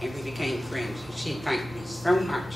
And we became friends. And she thanked me so much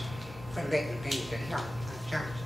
for letting me to help my Jocelyn.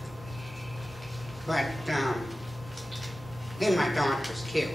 But um, then my daughter was killed.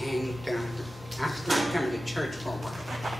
And um, I started coming to church for a while.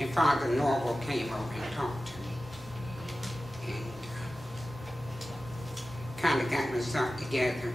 And Father Norvel came over and talked to me. And uh, kind of got myself together.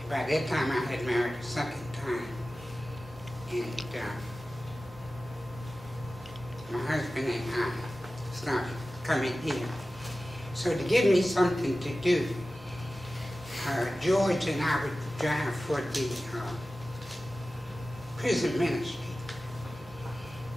And by that time, I had married a second time. And uh, my husband and I started coming here. So to give me something to do, uh, George and I would drive for the uh, prison ministry.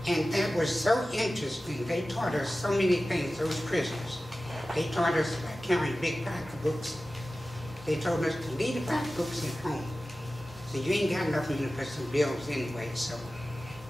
And that was so interesting. They taught us so many things, those prisoners. They taught us about carrying big pocketbooks. They told us to leave the pocketbooks at home. So you ain't got enough money for some bills anyway, so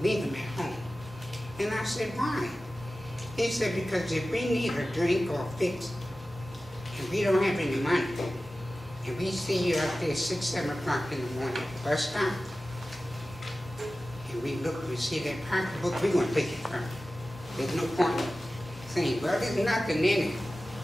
leave them at home. And I said, why? He said, because if we need a drink or fix, and we don't have any money, and we see you out there six, seven o'clock in the morning at the bus stop, and we look, and we see that pocketbook, we're gonna take it from you. There's no point in saying, well, there's nothing in it,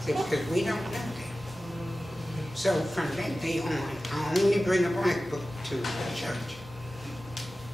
Said, because we don't know that. So from that day on, I only bring a pocketbook to church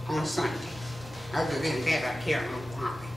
on Sunday. Other than that, I carry a wallet.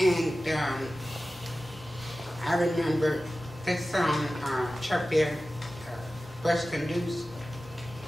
And um, I remember this song, uh, Chuck Berry, uh, Bustin' Loose.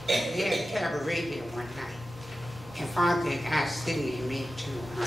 They had a cabaret there one night. And Father asked Sidney and me to, uh,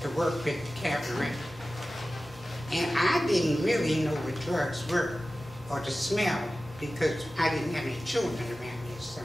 to work with the cabaret. And I didn't really know what drugs were or the smell because I didn't have any children around me as such.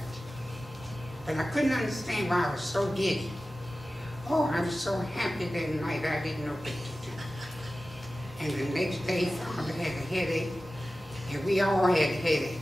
But I couldn't understand why I was so giddy. Oh, I'm so happy that night I didn't know what to do. And the next day, Father had a headache, and we all had a headache.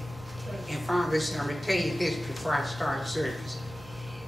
And Father said, I'm gonna tell you this before I start service.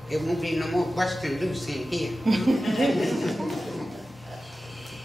There won't be no more busting loose in here.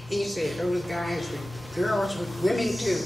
he said those guys were girls with women too.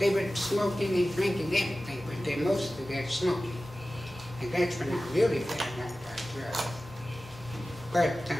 They were smoking and drinking everything, but they most of that smoking. And that's when I really found out about drugs. But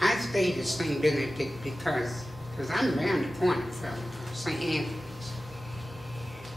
I stayed at St. Benedict because because I'm around the corner from St. Anthony's.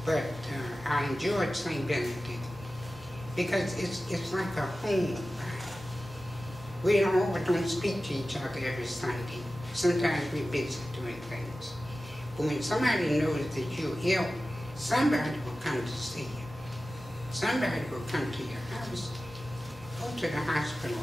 But uh, I enjoyed St. Benedict because it's it's like a home. We don't don't speak to each other every Sunday. Sometimes we're busy doing things. But when somebody knows that you're ill, somebody will come to see you. Somebody will come to your house, to the hospital,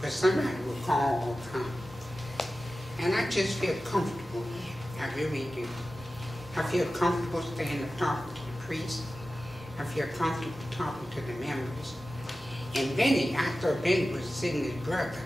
but somebody will call or come. And I just feel comfortable. I really do. I feel comfortable standing up talking to the priest. I feel comfortable talking to the members. And Benny, I thought Benny was sitting his brother.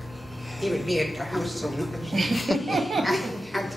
He would be at the house so much. I, I,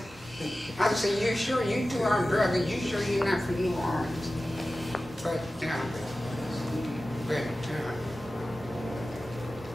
I said, you sure you two are brothers? You sure you're not from New Orleans? But, um, but uh,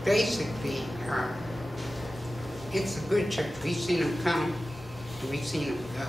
basically, uh, it's a good church. We've seen them come, and we've seen them go.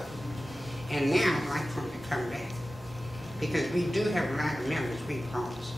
And now I'd like for them to come back. Because we do have a lot of members we've lost.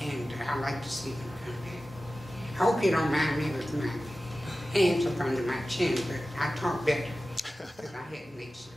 And I'd like to see them come back. I hope you don't mind me with my hands up under my chin, but I talk better because I had knee surgery.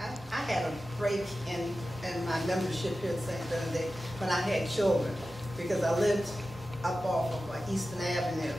I, I had a break in, in my membership here at St. Benedict when I had children, because I lived up off of uh, Eastern Avenue.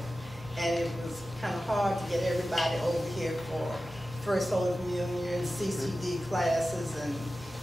And it was kind of hard to get everybody over here for First Holy Communion, CCD classes and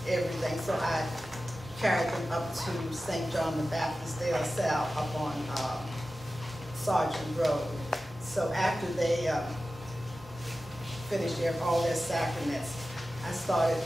everything. So I carried them up to St. John the Baptist, De La Salle, up on, uh, Sargent Road. so after they uh, finished their, all their sacraments, I started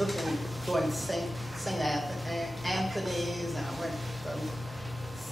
looking, going to St. St. Anthony's, and I went to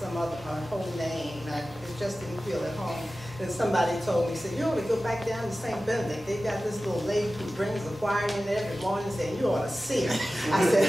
some other, uh, whole name, and I just didn't feel at home. Then somebody told me, said, you ought to go back down to St. Benedict. They got this little lady who brings the choir in every morning, said, you ought to see her. I said,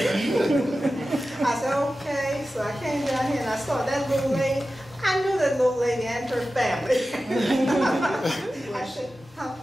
I said, okay. So I came down here and I saw that little lady. I knew that little lady and her family. I said, huh,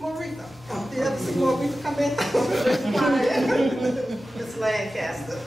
Maretha. Oh, Did you ever see come in? Miss Lancaster.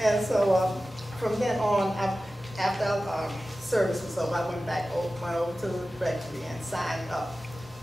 And so um, from then on, I- after um, service was over, I went back over, went over to the rectory and signed up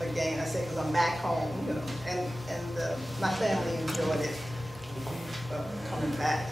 again. I said, because I'm back home, you know, and, and uh, my family enjoyed it, uh, coming back.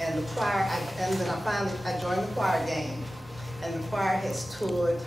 And the choir, I- and then I finally, I joined the choir game. And the choir has toured,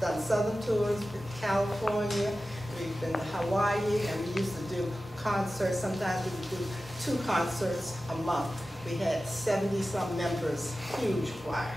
done southern tours, with California, we've been to Hawaii, and we used to do concerts, sometimes we would do two concerts a month. We had seventy-some members, huge choir.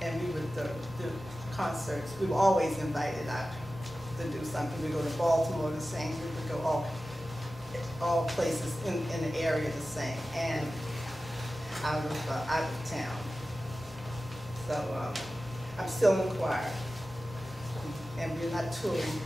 And we would do concerts, we were always invited out to do something. We go to Baltimore to sing, we would go all, all places in, in the area to sing, and out of, uh, out of town. So, um, I'm still in the choir. And we're not touring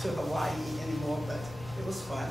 to Hawaii anymore, but it was fun.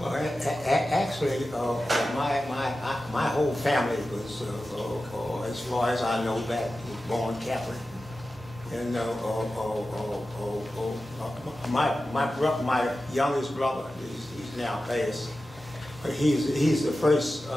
Well, a- a- actually, uh, my, my, my whole family was, uh, uh, uh, as far as I know, back, was born Catholic. And, uh, my, my bro, my youngest brother, he's, he's now passed, but he's, he's the first,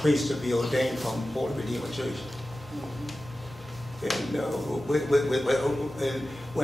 priest to be ordained from Holy Redeemer Church. And, uh, when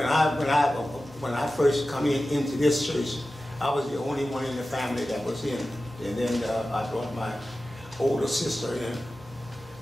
I, when I, when I first come in, into this church, I was the only one in the family that was in. And then, uh, I brought my older sister in.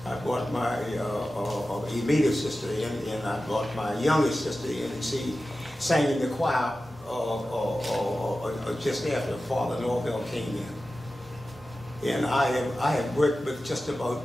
I brought my, uh, uh, uh, immediate sister in, and I brought my youngest sister in, and she sang in the choir, uh, uh, uh, uh, uh, just after Father Norvel came in. And I have, I have worked with just about,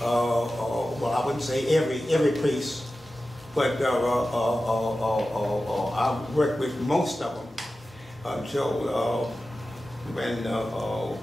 uh, uh, well, I wouldn't say every, every priest, but, uh, uh, uh, uh, uh, uh, I've worked with most of them until, uh, when, uh, uh,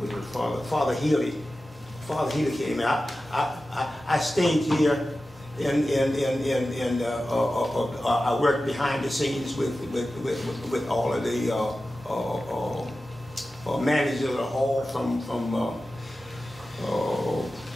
the Father, Father Healy, Father Healy came in. I, I, I, stayed here and, uh, uh, uh, I worked behind the scenes with, with, with, with all of the, managers of the hall from, from,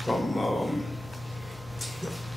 from, um,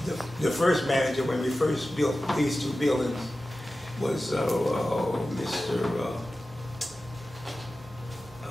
the, the first manager when we first built these two buildings was, uh, uh, Mr., uh, oh,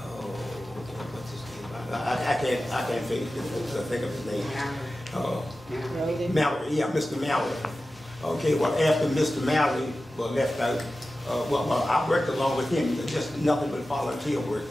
what's his name? I, I- I can't, I can't think, think of his name. Uh, Mallory, yeah, Mr. Mallory. Okay, well, after Mr. Mallory was left out, uh, well, well, I worked along with him, just nothing but volunteer work.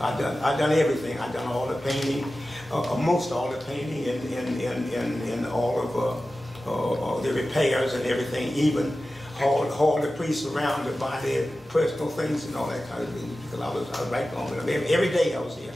I done, I done everything. I done all the painting, uh, uh, most all the painting and, and, and, and, and all of, uh, uh, uh, the repairs and everything, even haul, haul the priests around to buy their personal things and all that kind of thing, because I was, I was right on with them. Every, day I was there.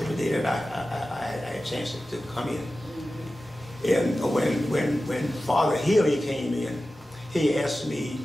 Every day that I, I, I, I had a chance to come in. And when, when, when Father Healy came in, he asked me,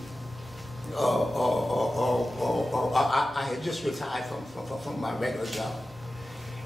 uh, uh, uh, uh, uh, I, I had just retired from, from, from my regular job.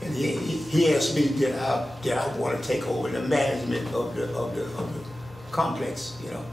And he, he he asked me, did I, did I want to take over the management of the, of the, of the complex, you know?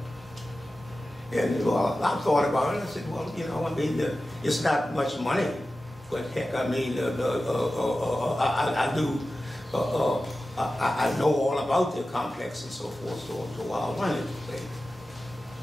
And well, I thought about it, I said, well, you know, I mean, the- it's not much money, but heck, I mean, uh, uh, uh, I, I- do, uh, uh, I, I- know all about the complex and so forth, so, so I wanted to.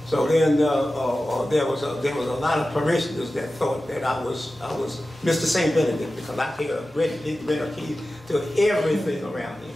So then, uh, there was a, there was a lot of parishioners that thought that I was, I was Mr. St. Benedict, because I paid a great big bit key to everything around here.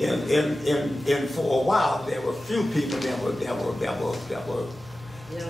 And, and, and, and for a while, there were few people that were, that were, that were, that were,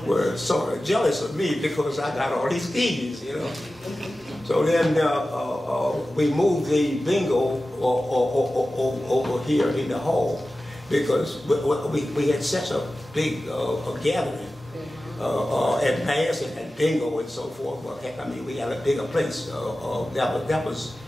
were sort of jealous of me because I got all these keys, you know. So then, uh, uh, uh, we moved the bingo over here in the hall because we, we, we had such a big, uh, uh, gathering. Uh, uh, at mass and at bingo and so forth, well, heck, I mean, we had a bigger place, uh, uh, that was, that was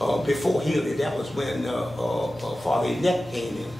uh, before Healy, that was when, uh, uh, uh, Father Annette came in.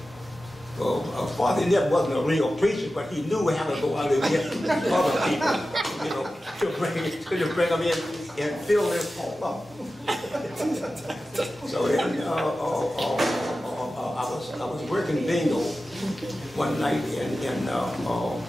Uh, Father Annette wasn't a real preacher, but he knew how to go out and get other people, you know, to bring, to bring them in and fill their home up. So then, I was, I was working bingo one night and, and, uh, uh,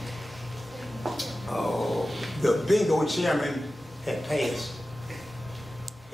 uh, the bingo chairman had passed.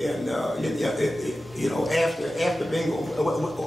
And, uh, you, know, after, after bingo,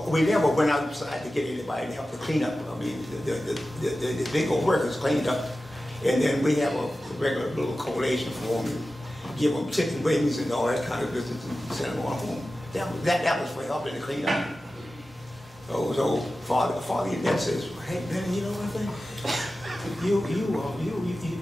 we- never went outside to get anybody to help to clean up. I mean, the, the, the, the bingo workers cleaned up. And then we have a regular little collation for them, give them chicken wings and all that kind of business and send them on home. That, was- that, that was for helping to clean up. So, so Father, Father Yvette says, hey, Benny, you know what I think? You, you are, you, you,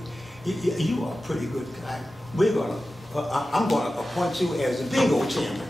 you, you are a pretty good guy. We're gonna, uh, I'm gonna appoint you as the bingo chairman.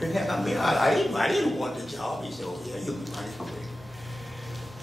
And I mean, I, I didn't, I didn't want the job. He said, oh, yeah, you'll be running for.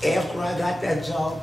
After I got that job,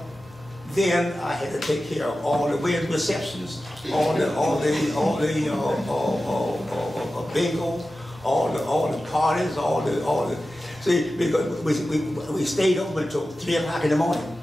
then I had to take care of all the weird receptions, all the, all the, all the, uh, uh, uh, uh, uh, bingo, all the, all the parties, all the, all the, see, because we, we, we stayed open until three o'clock in the morning.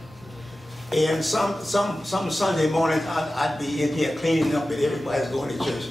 And some, some, some Sunday mornings, I'd, I'd be in here cleaning up and everybody's going to church.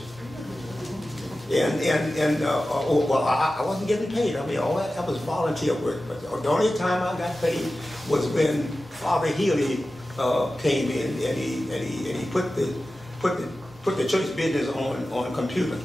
And, and, and, uh, uh, oh, well, I, I wasn't getting paid. I mean, all that, that was volunteer work. But the only time I got paid was when Father Healy, uh, came in and he, and he, and he put the, put the, put the church business on, on computer.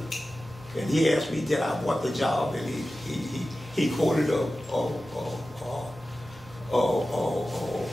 And he asked me, did I want the job? And he, he, he, he quoted a, a, a, a, a, a, a,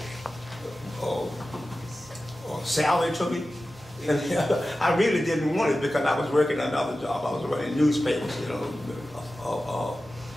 a salary to me. I really didn't want it because I was working another job. I was running newspapers, you know, uh, uh,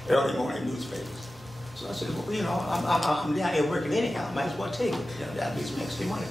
early morning newspapers. So I said, well, you know, I'm, I'm, I'm down here working anyhow. I might as well take it. You know, that means extra money.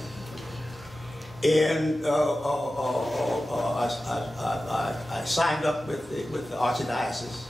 And uh, uh, uh, uh, uh, I, I, I, I signed up with the, with the archdiocese,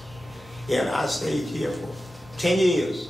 and I stayed here for ten years,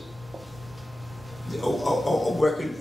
uh, uh, uh, working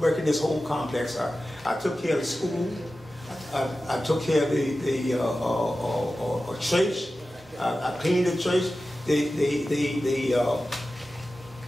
working this whole complex. I, I took care of the school. I, I took care of the the uh, uh, uh, uh, church. I, I cleaned the church. The the the the uh,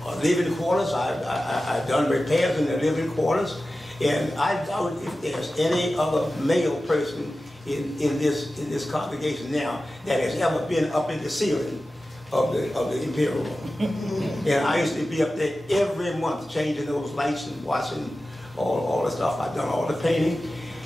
uh, living quarters. I, I, done repairs in the living quarters. And I doubt if there's any other male person in, in this, in this congregation now that has ever been up in the ceiling of the, of the Imperial And I used to be up there every month changing those lights and watching all, all the stuff. I've done all the painting.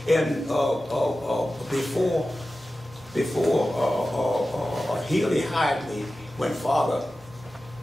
And, uh, uh, uh, before, before, uh, uh, uh, Healy hired me, when Father,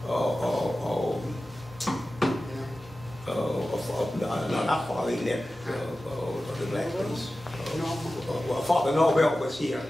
uh, uh, uh, uh, of, no, no, not Father Annette, uh, uh, the Black. Uh, uh, well, Father Norvel was here,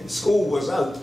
and school was out.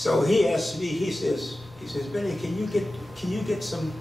So he asked me, he says, he says, Benny, can you get, can you get some,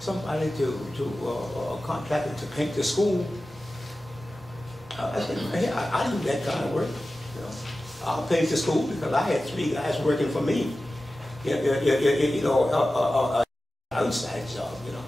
somebody to, to, uh, uh, contractor to paint the school? Uh, I said, hey, I, I do that kind of work, you know. I'll paint the school because I had three guys working for me. You, you, you, you- you know, uh, uh, uh, outside job, you know.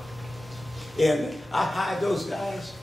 And I hired those guys,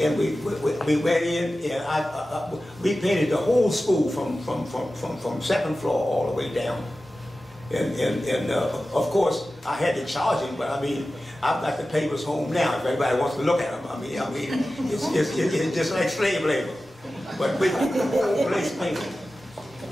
and we, we, we went in, and I, uh, uh, we painted the whole school from, from, from, from, from second floor all the way down. And, and, and, uh, of course, I had to charge him, but I mean, I've got the papers home now, if anybody wants to look at them, I mean, I mean, it's, it's, it's just like slave labor. But we the whole place painted.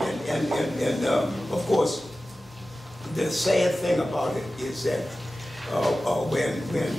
And, and, and, and, uh, of course, the sad thing about it is that uh, uh, when when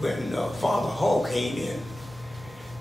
when Father Hall came in,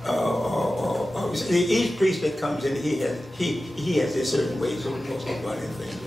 uh, uh, uh, uh, each priest that comes in, he has he he has their certain ways of of running things.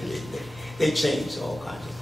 They, they, change all kinds of.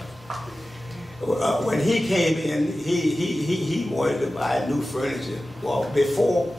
Uh, when he came in, he, he, he, he wanted to buy new furniture. Well, before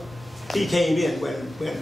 he came in, when when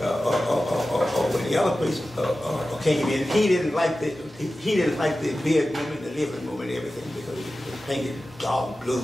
uh, uh, uh, uh, uh, when the other priest uh, uh, came in, he didn't like the he, he didn't like the bedroom and the living room and everything because it was painted dark blue.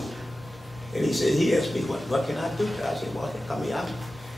And he said, he asked me, what, what can I do? I said, well, I mean, I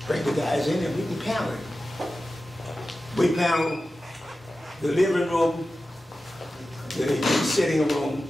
bring the guys in and we can panel it. We panel the living room, the sitting room,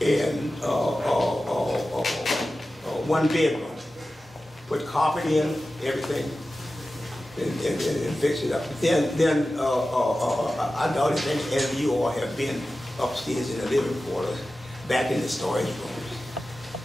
and uh, uh, uh, uh, uh, one bedroom. Put carpet in, everything. and, and, and fix it up. Then, then, uh, I any of you all have been upstairs in the living quarters, back in the storage rooms.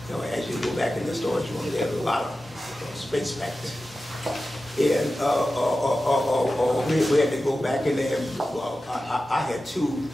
You know, as you go back in the storage room, there's a lot of uh, space back there. And, uh, uh, uh, uh, uh, uh, we, we had to go back in there, I, I, had two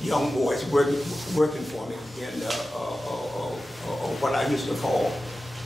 young boys working, working for me in, uh, uh, uh, uh, uh, what I used to call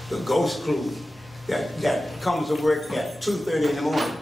the ghost crew that, that comes to work at two thirty in the morning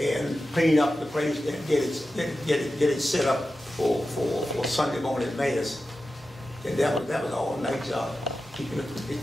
and clean up the place and get it, get, get it, get it set up for, for, for Sunday morning mass. And that was, that was all night job. Keeping it clean.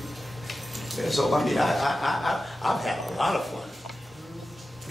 And so, I mean, I, I, I, I- I've had a lot of fun.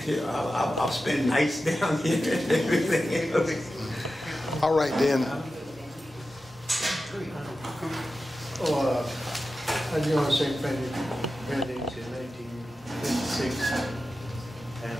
Yeah, I, I've, I've spent nights down here and everything else. All right, then, Oh, uh, I joined St. Benedict Benedict in nineteen fifty-six. And,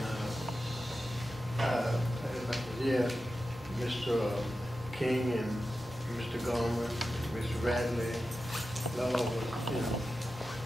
uh, uh, yeah, Mr. King and Mr. Gomer, Mr. Ratley, of us, you know,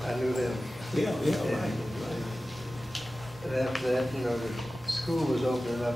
I knew them. Yeah, yeah, right, And- And after that, you know, the school was opening up,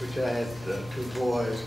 which I had uh, two boys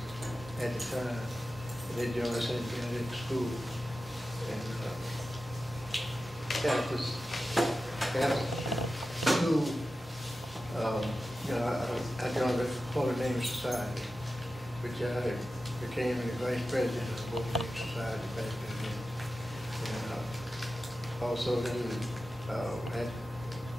at the time. and They joined St. Benedict School. And uh, after, after school, um, you know, I- I joined the Holy Name Society, which I became the vice president of the Holy Name Society back then. Also then, uh, had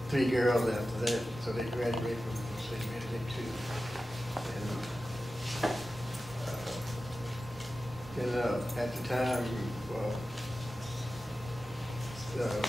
three girls after that, so they graduated from St. Benedict too. And, uh, Then, uh, at the time, uh, uh,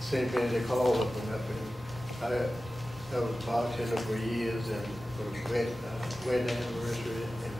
St. Benedict Hall opened up and I, I was bartender for years and for wed, uh, wedding anniversary and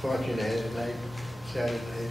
function at night, Saturday.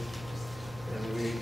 And we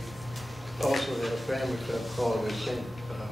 also had a family club called the St. uh,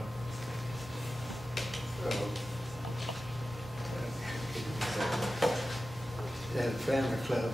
They had a family club,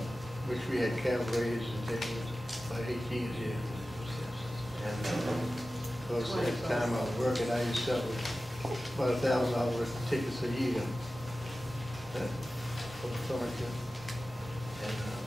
which we had cabarets and things, about eight years here. And, uh, of course, at the time I was working, I used to sell about a thousand dollars worth of tickets a year uh, for the furniture. And, uh,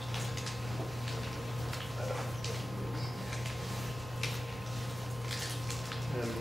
and,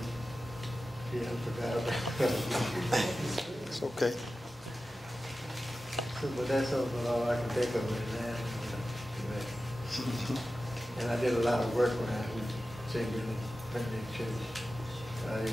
yeah, I forgot about it's okay. So, But that's all I can think of right now. you know. And I did a lot of work when I was St. Benedict Church. I uh,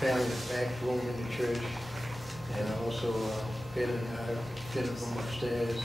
found the back room in the church and also uh, been in our dinner room upstairs,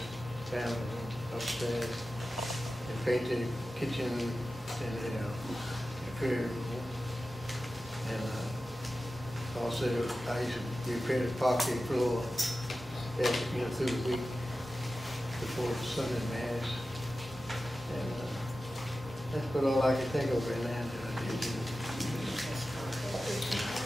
found room upstairs, and painted kitchen and the uh, prayer room. And uh, also, I used to repair the parquet floor that, you know, through the week before Sunday mass. And uh, that's about all I can think of right now that I did. do.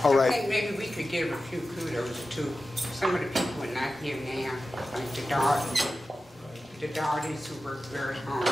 All I right, think maybe we could give a few kudos to some of the people who are not here now, like the Dartons, the Dartons who work very hard,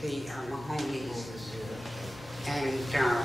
the uh, Mahomies, and, uh,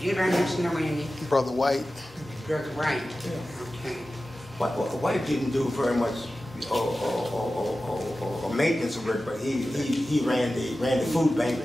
anybody else know any, Brother White, Brother White? Okay. White, White didn't do very much, uh, uh, uh, uh, uh, maintenance work, but he, he, he ran the, ran the food bank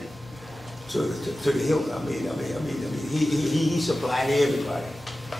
to, the- to, to the hill. I mean, I mean, I mean, I mean, he, he, he he supplied everybody.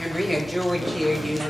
And we had George here, you know,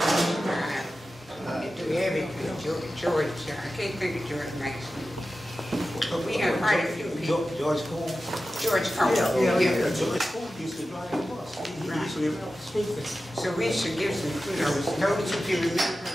uh, to do everything, George, George, I can't think of George Mason. But we had quite a few George Cole? George Cole. Yeah, yeah, yeah, George Cole used to drive the bus. He- he used to speak this. So we should give some kudos, those who can remember,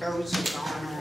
those who on.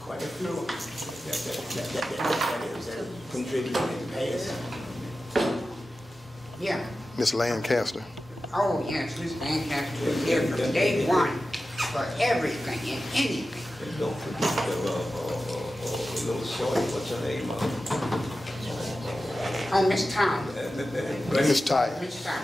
Quite a few that, that, that, that, that, that is, that contributed in the past. Yeah, Miss Lancaster. oh yes, Miss Lancaster was here from day one for everything and anything. And don't forget the, uh, uh, uh, uh, little shorty, what's her name? uh, Oh, Miss Tom, Miss Ty. Miss Tom.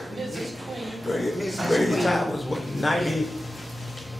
Brady, Mrs. Brady Queen. Ty was what, ninety?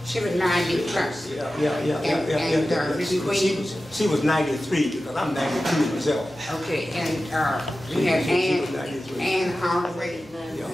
She was ninety plus. Yeah, yeah, yeah, yeah, And- yeah, and, yeah, uh, yeah. Miss She- Queen? She was, she was ninety-three, because I'm ninety-two myself. Okay, and, uh, we had She- she Ann, 93. Ann Holloway, Yeah.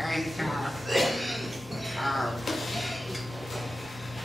And, uh, uh,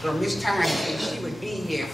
so Miss Tyne said she would be here.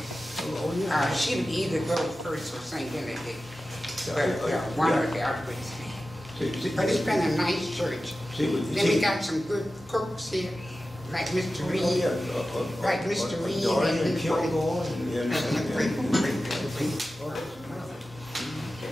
Uh, she would either go first or St. Benedict. But, uh, one or the other would stay. But it's been a nice church. Then we got some good cooks here, like Mr. Oh, Reed. yeah, uh, uh, Like uh, Mr. uh, Reed and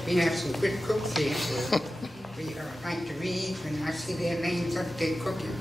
We have some good cooks here. We, uh, like to read, when I see their names up there cooking,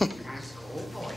and I say, oh boy.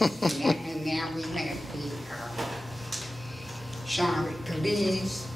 And now, and now we have the, uh, Charlotte Police,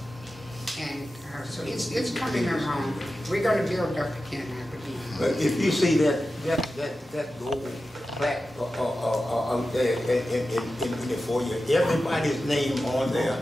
and, uh, so it's, it's coming along. We're gonna build up again, I believe. But if you see that, that, that, that gold plaque, uh, uh, uh, uh, out there in, in, in, in the foyer, everybody's name on there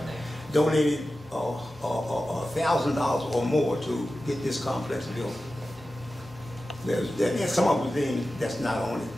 donated, uh, uh, uh, a thousand dollars or more to get this complex built. There's, there- there's some of them things that's not on it.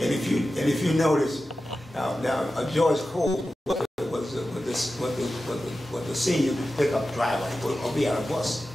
And if you, and if you notice, now, now, uh, George Cole was, was, was the, was the, was the, was the senior pickup driver, he would, or be on a bus.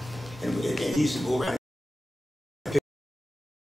And, and he used to go around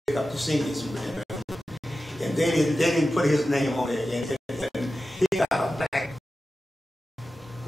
pick up the seniors. And they didn't, they didn't put his name on it, and, and, and he got a black,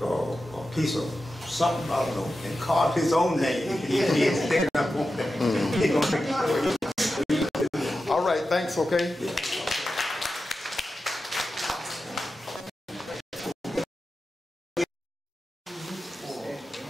uh, a piece of something, I don't know, and carved his own name, and he, he is sticking up on that. He gonna make sure he- All right, thanks, okay?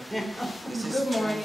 Good morning.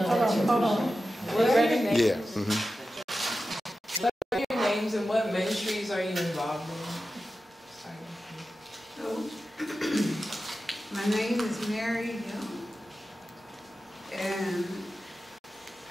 Hold on, hold on. What are your names? Yeah. mhm. What are your names and what ministries are you involved in? So, my name is Mary Young, and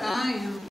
I am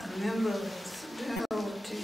a member of the Sodality.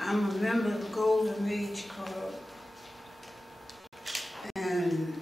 I'm a member of the Golden Age Club. And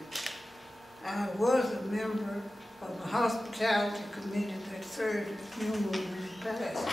I was a member of the hospitality committee that served at funerals and passes.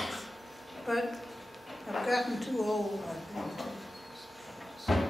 But I've gotten too old, I think,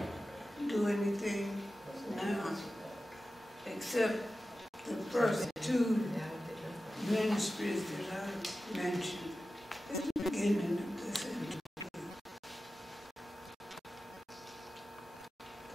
to do anything now, except the first two ministries that I mentioned at the beginning of this interview.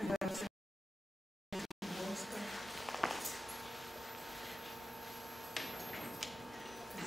And that's it.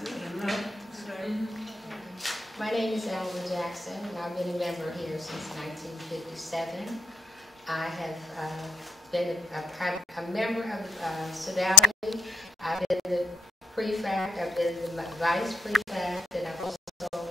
Is that enough, sir? My name is Ellen Jackson, and I've been a member here since 1957. I have uh, been a, a member of uh. I've been the prefect, I've been the vice prefect, and I've also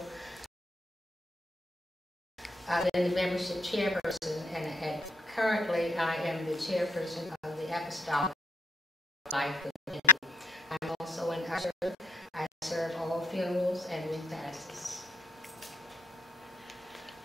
I've been the membership chairperson, and, and currently I am the chairperson of the Apostolic Life Committee. I'm also an usher. I serve all funerals and repasses.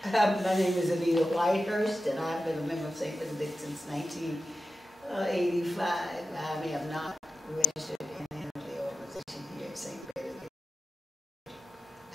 Um, My name is Anita Whitehurst, and I've been a member of St. Benedict since 1985. I have not registered in the organization here at St. Benedict.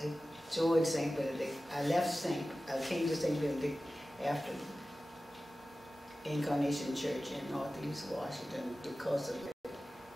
I joined St. Benedict, I left St., I came to St. Benedict after Incarnation Church in Northeast Washington because of the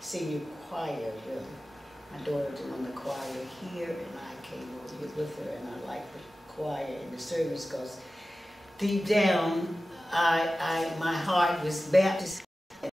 senior choir, really. My daughter joined the choir here, and I came over here with her, and I liked the choir the service because deep down, I, I, my heart was Baptist,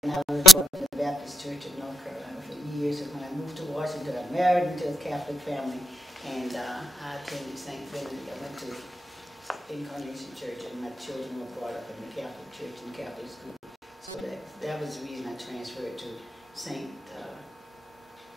and I was to the Baptist Church in North Carolina for years. And when I moved to Washington, I married into a Catholic family, and uh, I attended St. Benedict. I went to Incarnation Church, and my children were brought up in the Catholic Church and Catholic school. So that, that was the reason I transferred to St. Uh,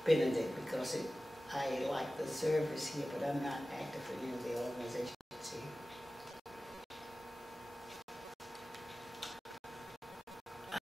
Benedict, because it, I like the service here, but I'm not active in the organizations here.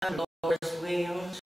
I'm Doris Williams,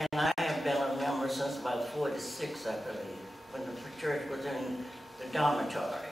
and I have been a member since about forty-six, I believe, when the church was in the dormitory.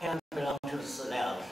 And I belong to the Sodality.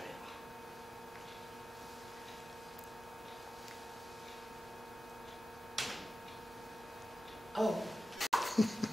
Oh.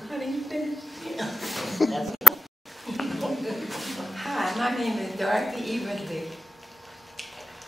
Honey, you finished? Yeah. That's Hi, my name is Dorothy Evenly.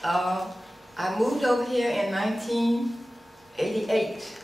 Uh, I moved over here in 1988.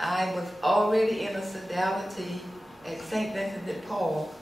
I was already in a sodality at St. Vincent de Paul.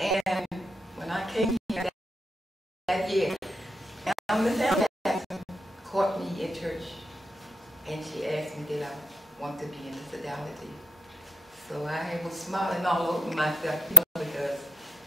And when I came here that, that year, Ellen Jackson caught me at church and she asked me did I want to be in the sodality. So I was smiling all over myself you know, because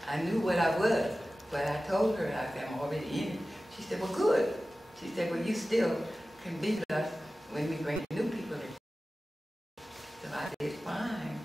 I knew what I was. But I told her, I said, I'm already in it. She said, well, good. She said, well, you still can be with us when we bring new people in. So I did fine.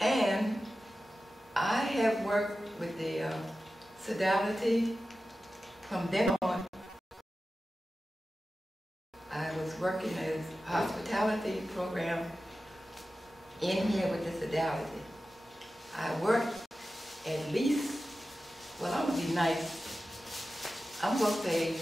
And I have worked with the uh, Sodality from then on. I was working as hospitality program in here with the Sodality. I worked at least, well, I'm gonna be nice. I'm gonna say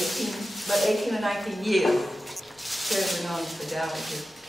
18, but 18 or 19 years serving on the Sodality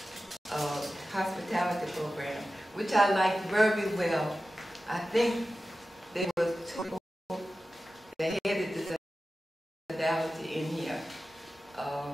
uh, hospitality program, which I liked very well. I think there was two that headed the Sodality in here. Uh,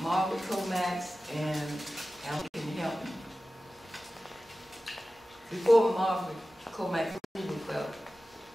Margaret Comax and Alan Hilton. Before Margaret Comax was well,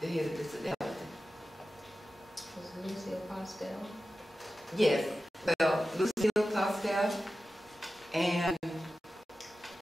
the head of the Sodality. Was Lucille Postel? Yes, well, Lucille Costello. And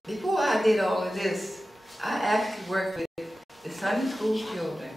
before I did all of this, I actually worked with the Sunday school children,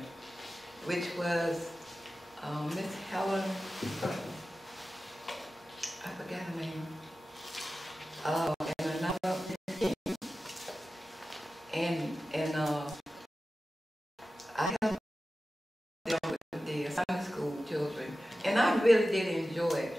which was um, Miss Helen, I forgot her name, uh, and another, and, and, uh, I helped them with the Sunday school children. And I really did enjoy it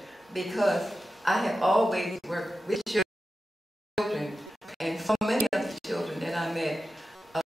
because I have always worked with children and so many of the children that I met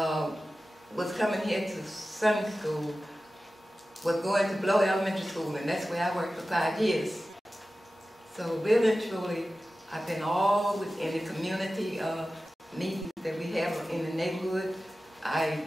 uh, was coming here to Sunday school, was going to Blow Elementary School, and that's where I worked for five years. So really and truly, I've been all within the community uh, meetings that we have in the neighborhood. I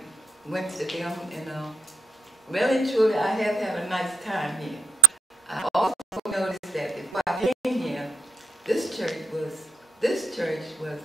went to them and uh, really and truly, I have had a nice time here. I also noticed that before I came here, this church was, this church was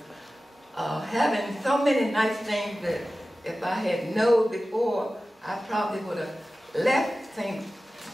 uh, having so many nice things that if I had known before, I probably would have left St.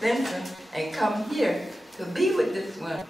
Vincent and come here to be with this one.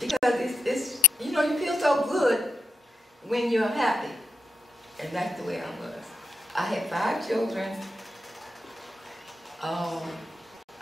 Because it's, it's, you know, you feel so good when you're happy. And that's the way I was. I had five children. Um,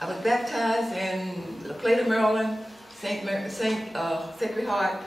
I was baptized in La Plata, Maryland, St. Mar- St. Uh, Sacred Heart.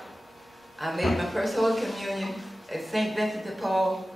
I made my first Holy Communion at St. Vincent de Paul,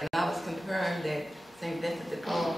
and I was confirmed at St. Vincent de Paul.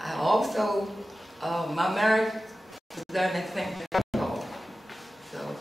I also, uh, my marriage was done at St. Vincent de Paul. So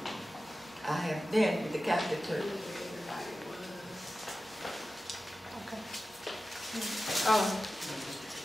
I have been with the Catholic Church. Oh,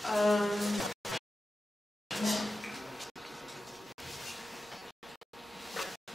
um.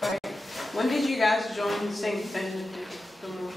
Right, when did you guys join St. Benedict the Moor?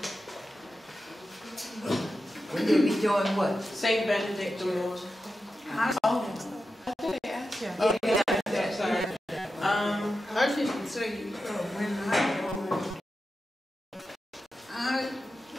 When did we join what? St. Benedict the Moor. Oh, I think they asked you. Yeah, yeah, Okay, sorry. Um, I just say, uh, when I, um, I,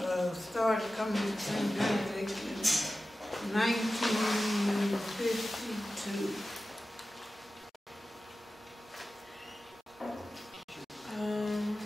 uh, started coming to St. Benedict in nineteen fifty-two. um.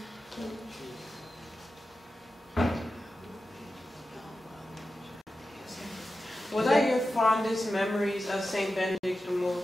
What are your fondest memories of St. Benedict the Moor?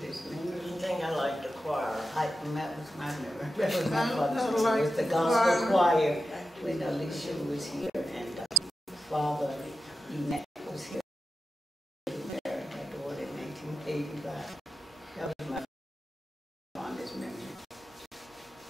The thing I like the choir, I, and that was my memory, that was my I- I father's, like was the the gospel choir. choir when Alicia was here and uh, Father Enoch was here. There, my daughter in nineteen eighty-five. That was my fondest memory.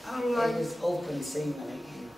I like It was open seemingly and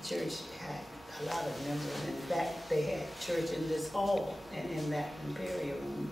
the church had a lot of members. In fact, they had church in this hall and in that imperial room.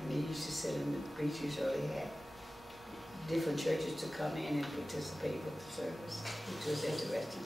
And they used to sit in the preachers usually had different churches to come in and participate with the service, which was interesting.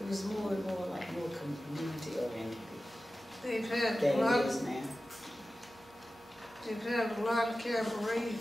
It was more and more like more community oriented They've had a lot, it is now. they've had a lot of cabarets.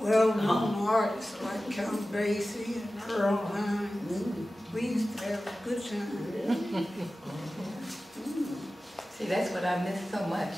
well-known artists like Count Basie and Earl Hines. We used to have a good time. See, that's what I miss so much.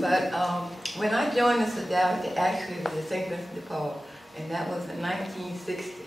But um, when I joined the Sodality, actually it was the St. Vincent de Paul, and that was in 1960,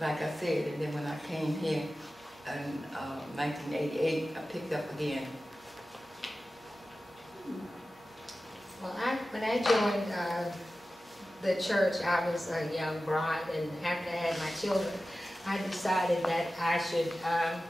like I said. And then when I came here in uh, 1988, I picked up again. Well, I, when I joined uh, the church, I was a young bride, and after I had my children, I decided that I should um,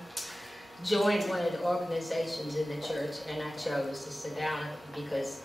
join one of the organizations in the church, and I chose the Sodality because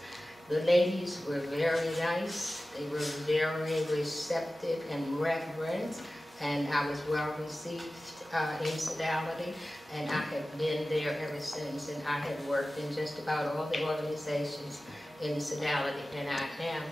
the ladies were very nice, they were very receptive and reverent, and I was well received uh, in Sodality, and I have been there ever since, and I have worked in just about all the organizations in the Sodality, and I am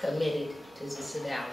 committed to the Sodality.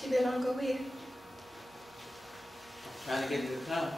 She been on go ahead. Trying to get to the town.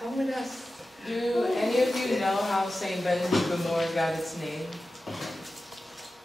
Come with us. Do any of you know how St. Benedict Memorial got its name?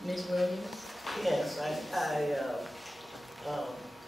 Ms. Williams? Yes, I, I, uh, um,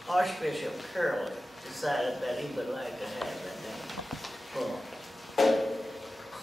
Archbishop Curley decided that he would like to have that name for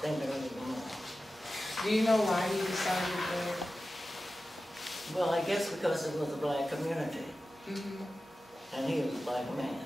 St. Benedict Memorial. Do you know why he decided that? Well, I guess because it was a black community, Mhm. And he was a man.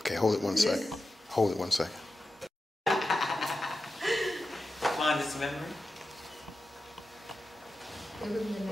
Okay, hold it one second. Hold it one second. Find Fondest memory? It was name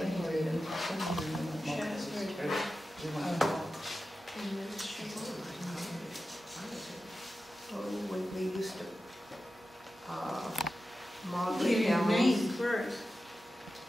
Oh, when we used to, uh, Margaret Give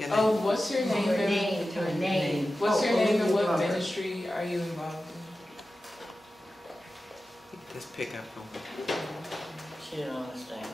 your name Oh, what's your name? Your and- name, oh, your name. What's your Oh, name and what Glover. ministry are you involved in? Just pick up on. She didn't understand.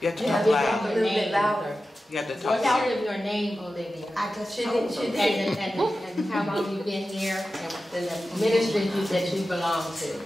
You have to Yeah, talk they loud. A little bit louder. You have to in? talk What's loud. your, What's your name, Olivia? I just She told did, she them. did. And, and, and how long you been here, and the ministry you- that you belong to?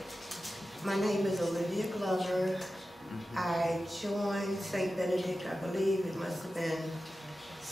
My name is Olivia Glover. Mm-hmm. I joined St. Benedict, I believe it must have been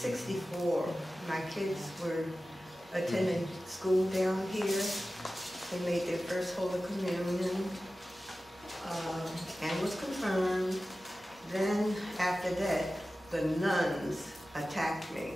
64. My kids were attending school down here. They made their first Holy Communion uh, and was confirmed. Then after that, the nuns attacked me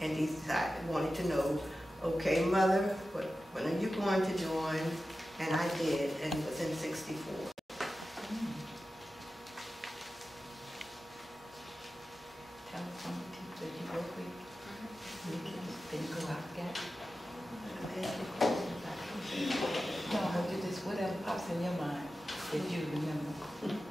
and decided, wanted to know, okay, mother, what, when are you going to join? And I did, and it was in 64.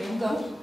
Bingo?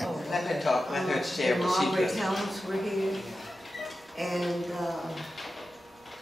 oh, Let her talk, let her share what she Margaret does. Helms were here, and, uh,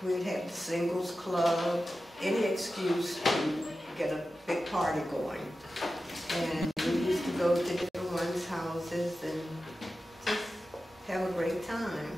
we'd have the singles club, any excuse to get a big party going. And we used to go to different ones' houses and just have a great time.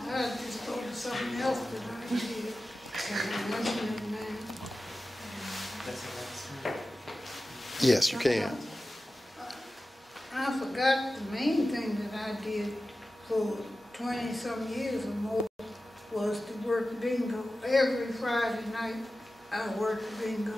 I just thought of something else that I did. I'm listening now. That's the last one. Yes, you can. I forgot the main thing that I did for twenty-some years or more was to work bingo. Every Friday night, I worked bingo.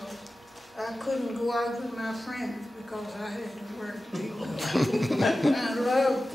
I couldn't go out with my friends because I had to work bingo. I loved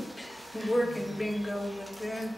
working bingo, but then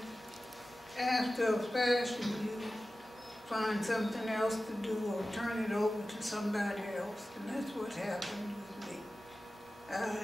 after a fashion, you find something else to do or turn it over to somebody else, and that's what happened. Uh,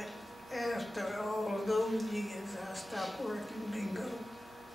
after all those years, I stopped working bingo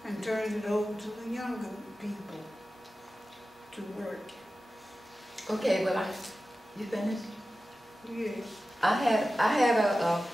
and turned it over to the younger people to work. Okay, well, I, you finished? Yes. I had, I had a, a,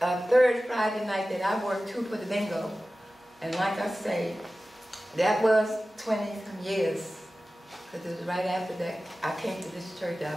a third Friday night that I worked too for the bingo. And like I say, that was twenty some years. Cause it was right after that, I came to this church, I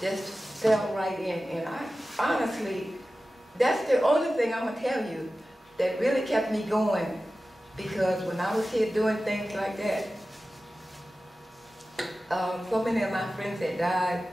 just fell right in. And I honestly, that's the only thing I'm gonna tell you that really kept me going. Because when I was here doing things like that, um, so many of my friends had died,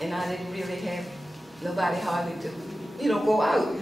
and I didn't really have nobody hardly to, you know, go out.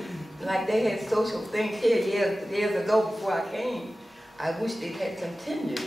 Like they had social things here years, years ago before I came. I wish they had continued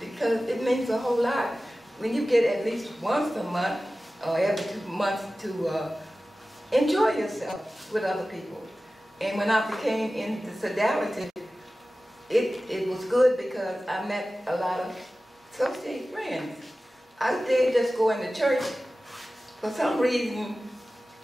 because it means a whole lot. When you get at least once a month or every two months to uh, enjoy yourself with other people. And when I became into Sodality, it, it was good because I met a lot of associate friends. I did just go into church. For some reason,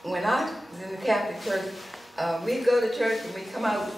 when I was in the Catholic church, uh, we go to church and we come out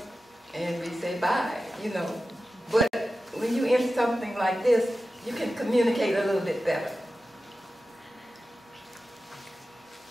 and we say bye, you know. But when you in something like this, you can communicate a little bit better.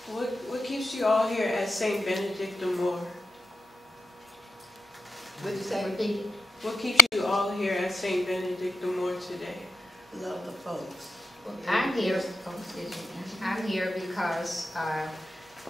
What, what keeps you all here at St. Benedict de Moor? What'd you say? What keeps you all here at St. Benedict de Moor today? Love the folks. I'm here, oh, excuse me. I'm here because uh,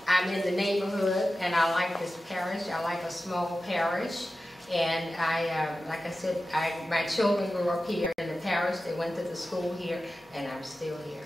I'm in the neighborhood and I like this parish. I like a small parish. And I, uh, like I said, I, my children grew up here in the parish. They went to the school here and I'm still here.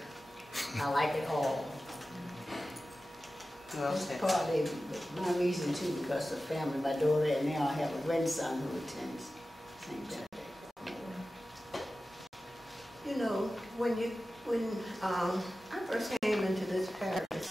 I like it all. That's partly my reason too, because of family, my daughter, and now I have a grandson who attends St. Benedict. You know, when you, when um, I first came into this parish,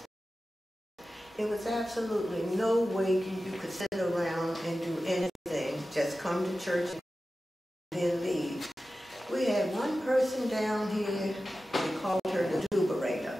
it was absolutely no way you could sit around and do anything, just come to church and then leave. We had one person down here, we called her the duberator.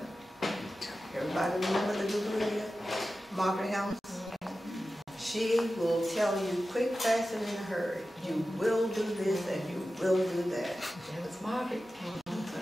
Everybody remember the duberator? Margaret Helms? She will tell you quick, fast, and in a hurry. You will do this and you will do that. That was Margaret.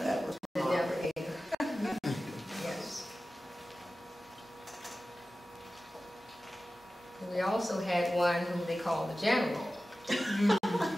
That was Margaret. Yes. We also had one who they called the general.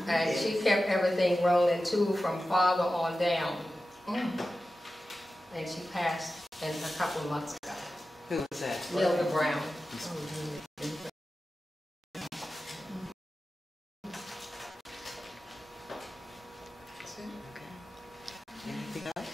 And she kept everything rolling too, from father on down. And she passed in a couple of months ago. Who was that? Nilda Brown. Anything else?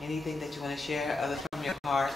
Anything that you want to share other from your heart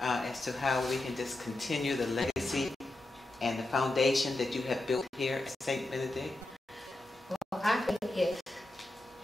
uh, as to how we can just continue the legacy and the foundation that you have built here at St. Benedict? Well, I think if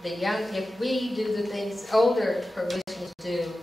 the young, if we do the things older parishioners do,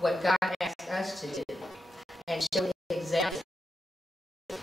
what God asked us to do, and show the example to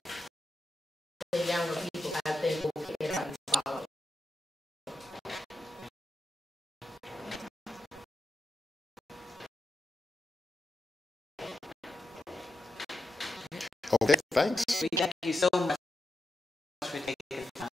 the younger people, I think will pick it up and follow. Okay, thanks. We thank you so much for taking the time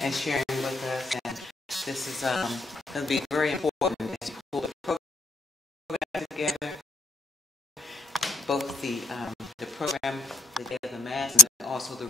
and sharing with us. And this is um, going to be very important as you pull the program together. Both the um, the program, the day of the mass, and also the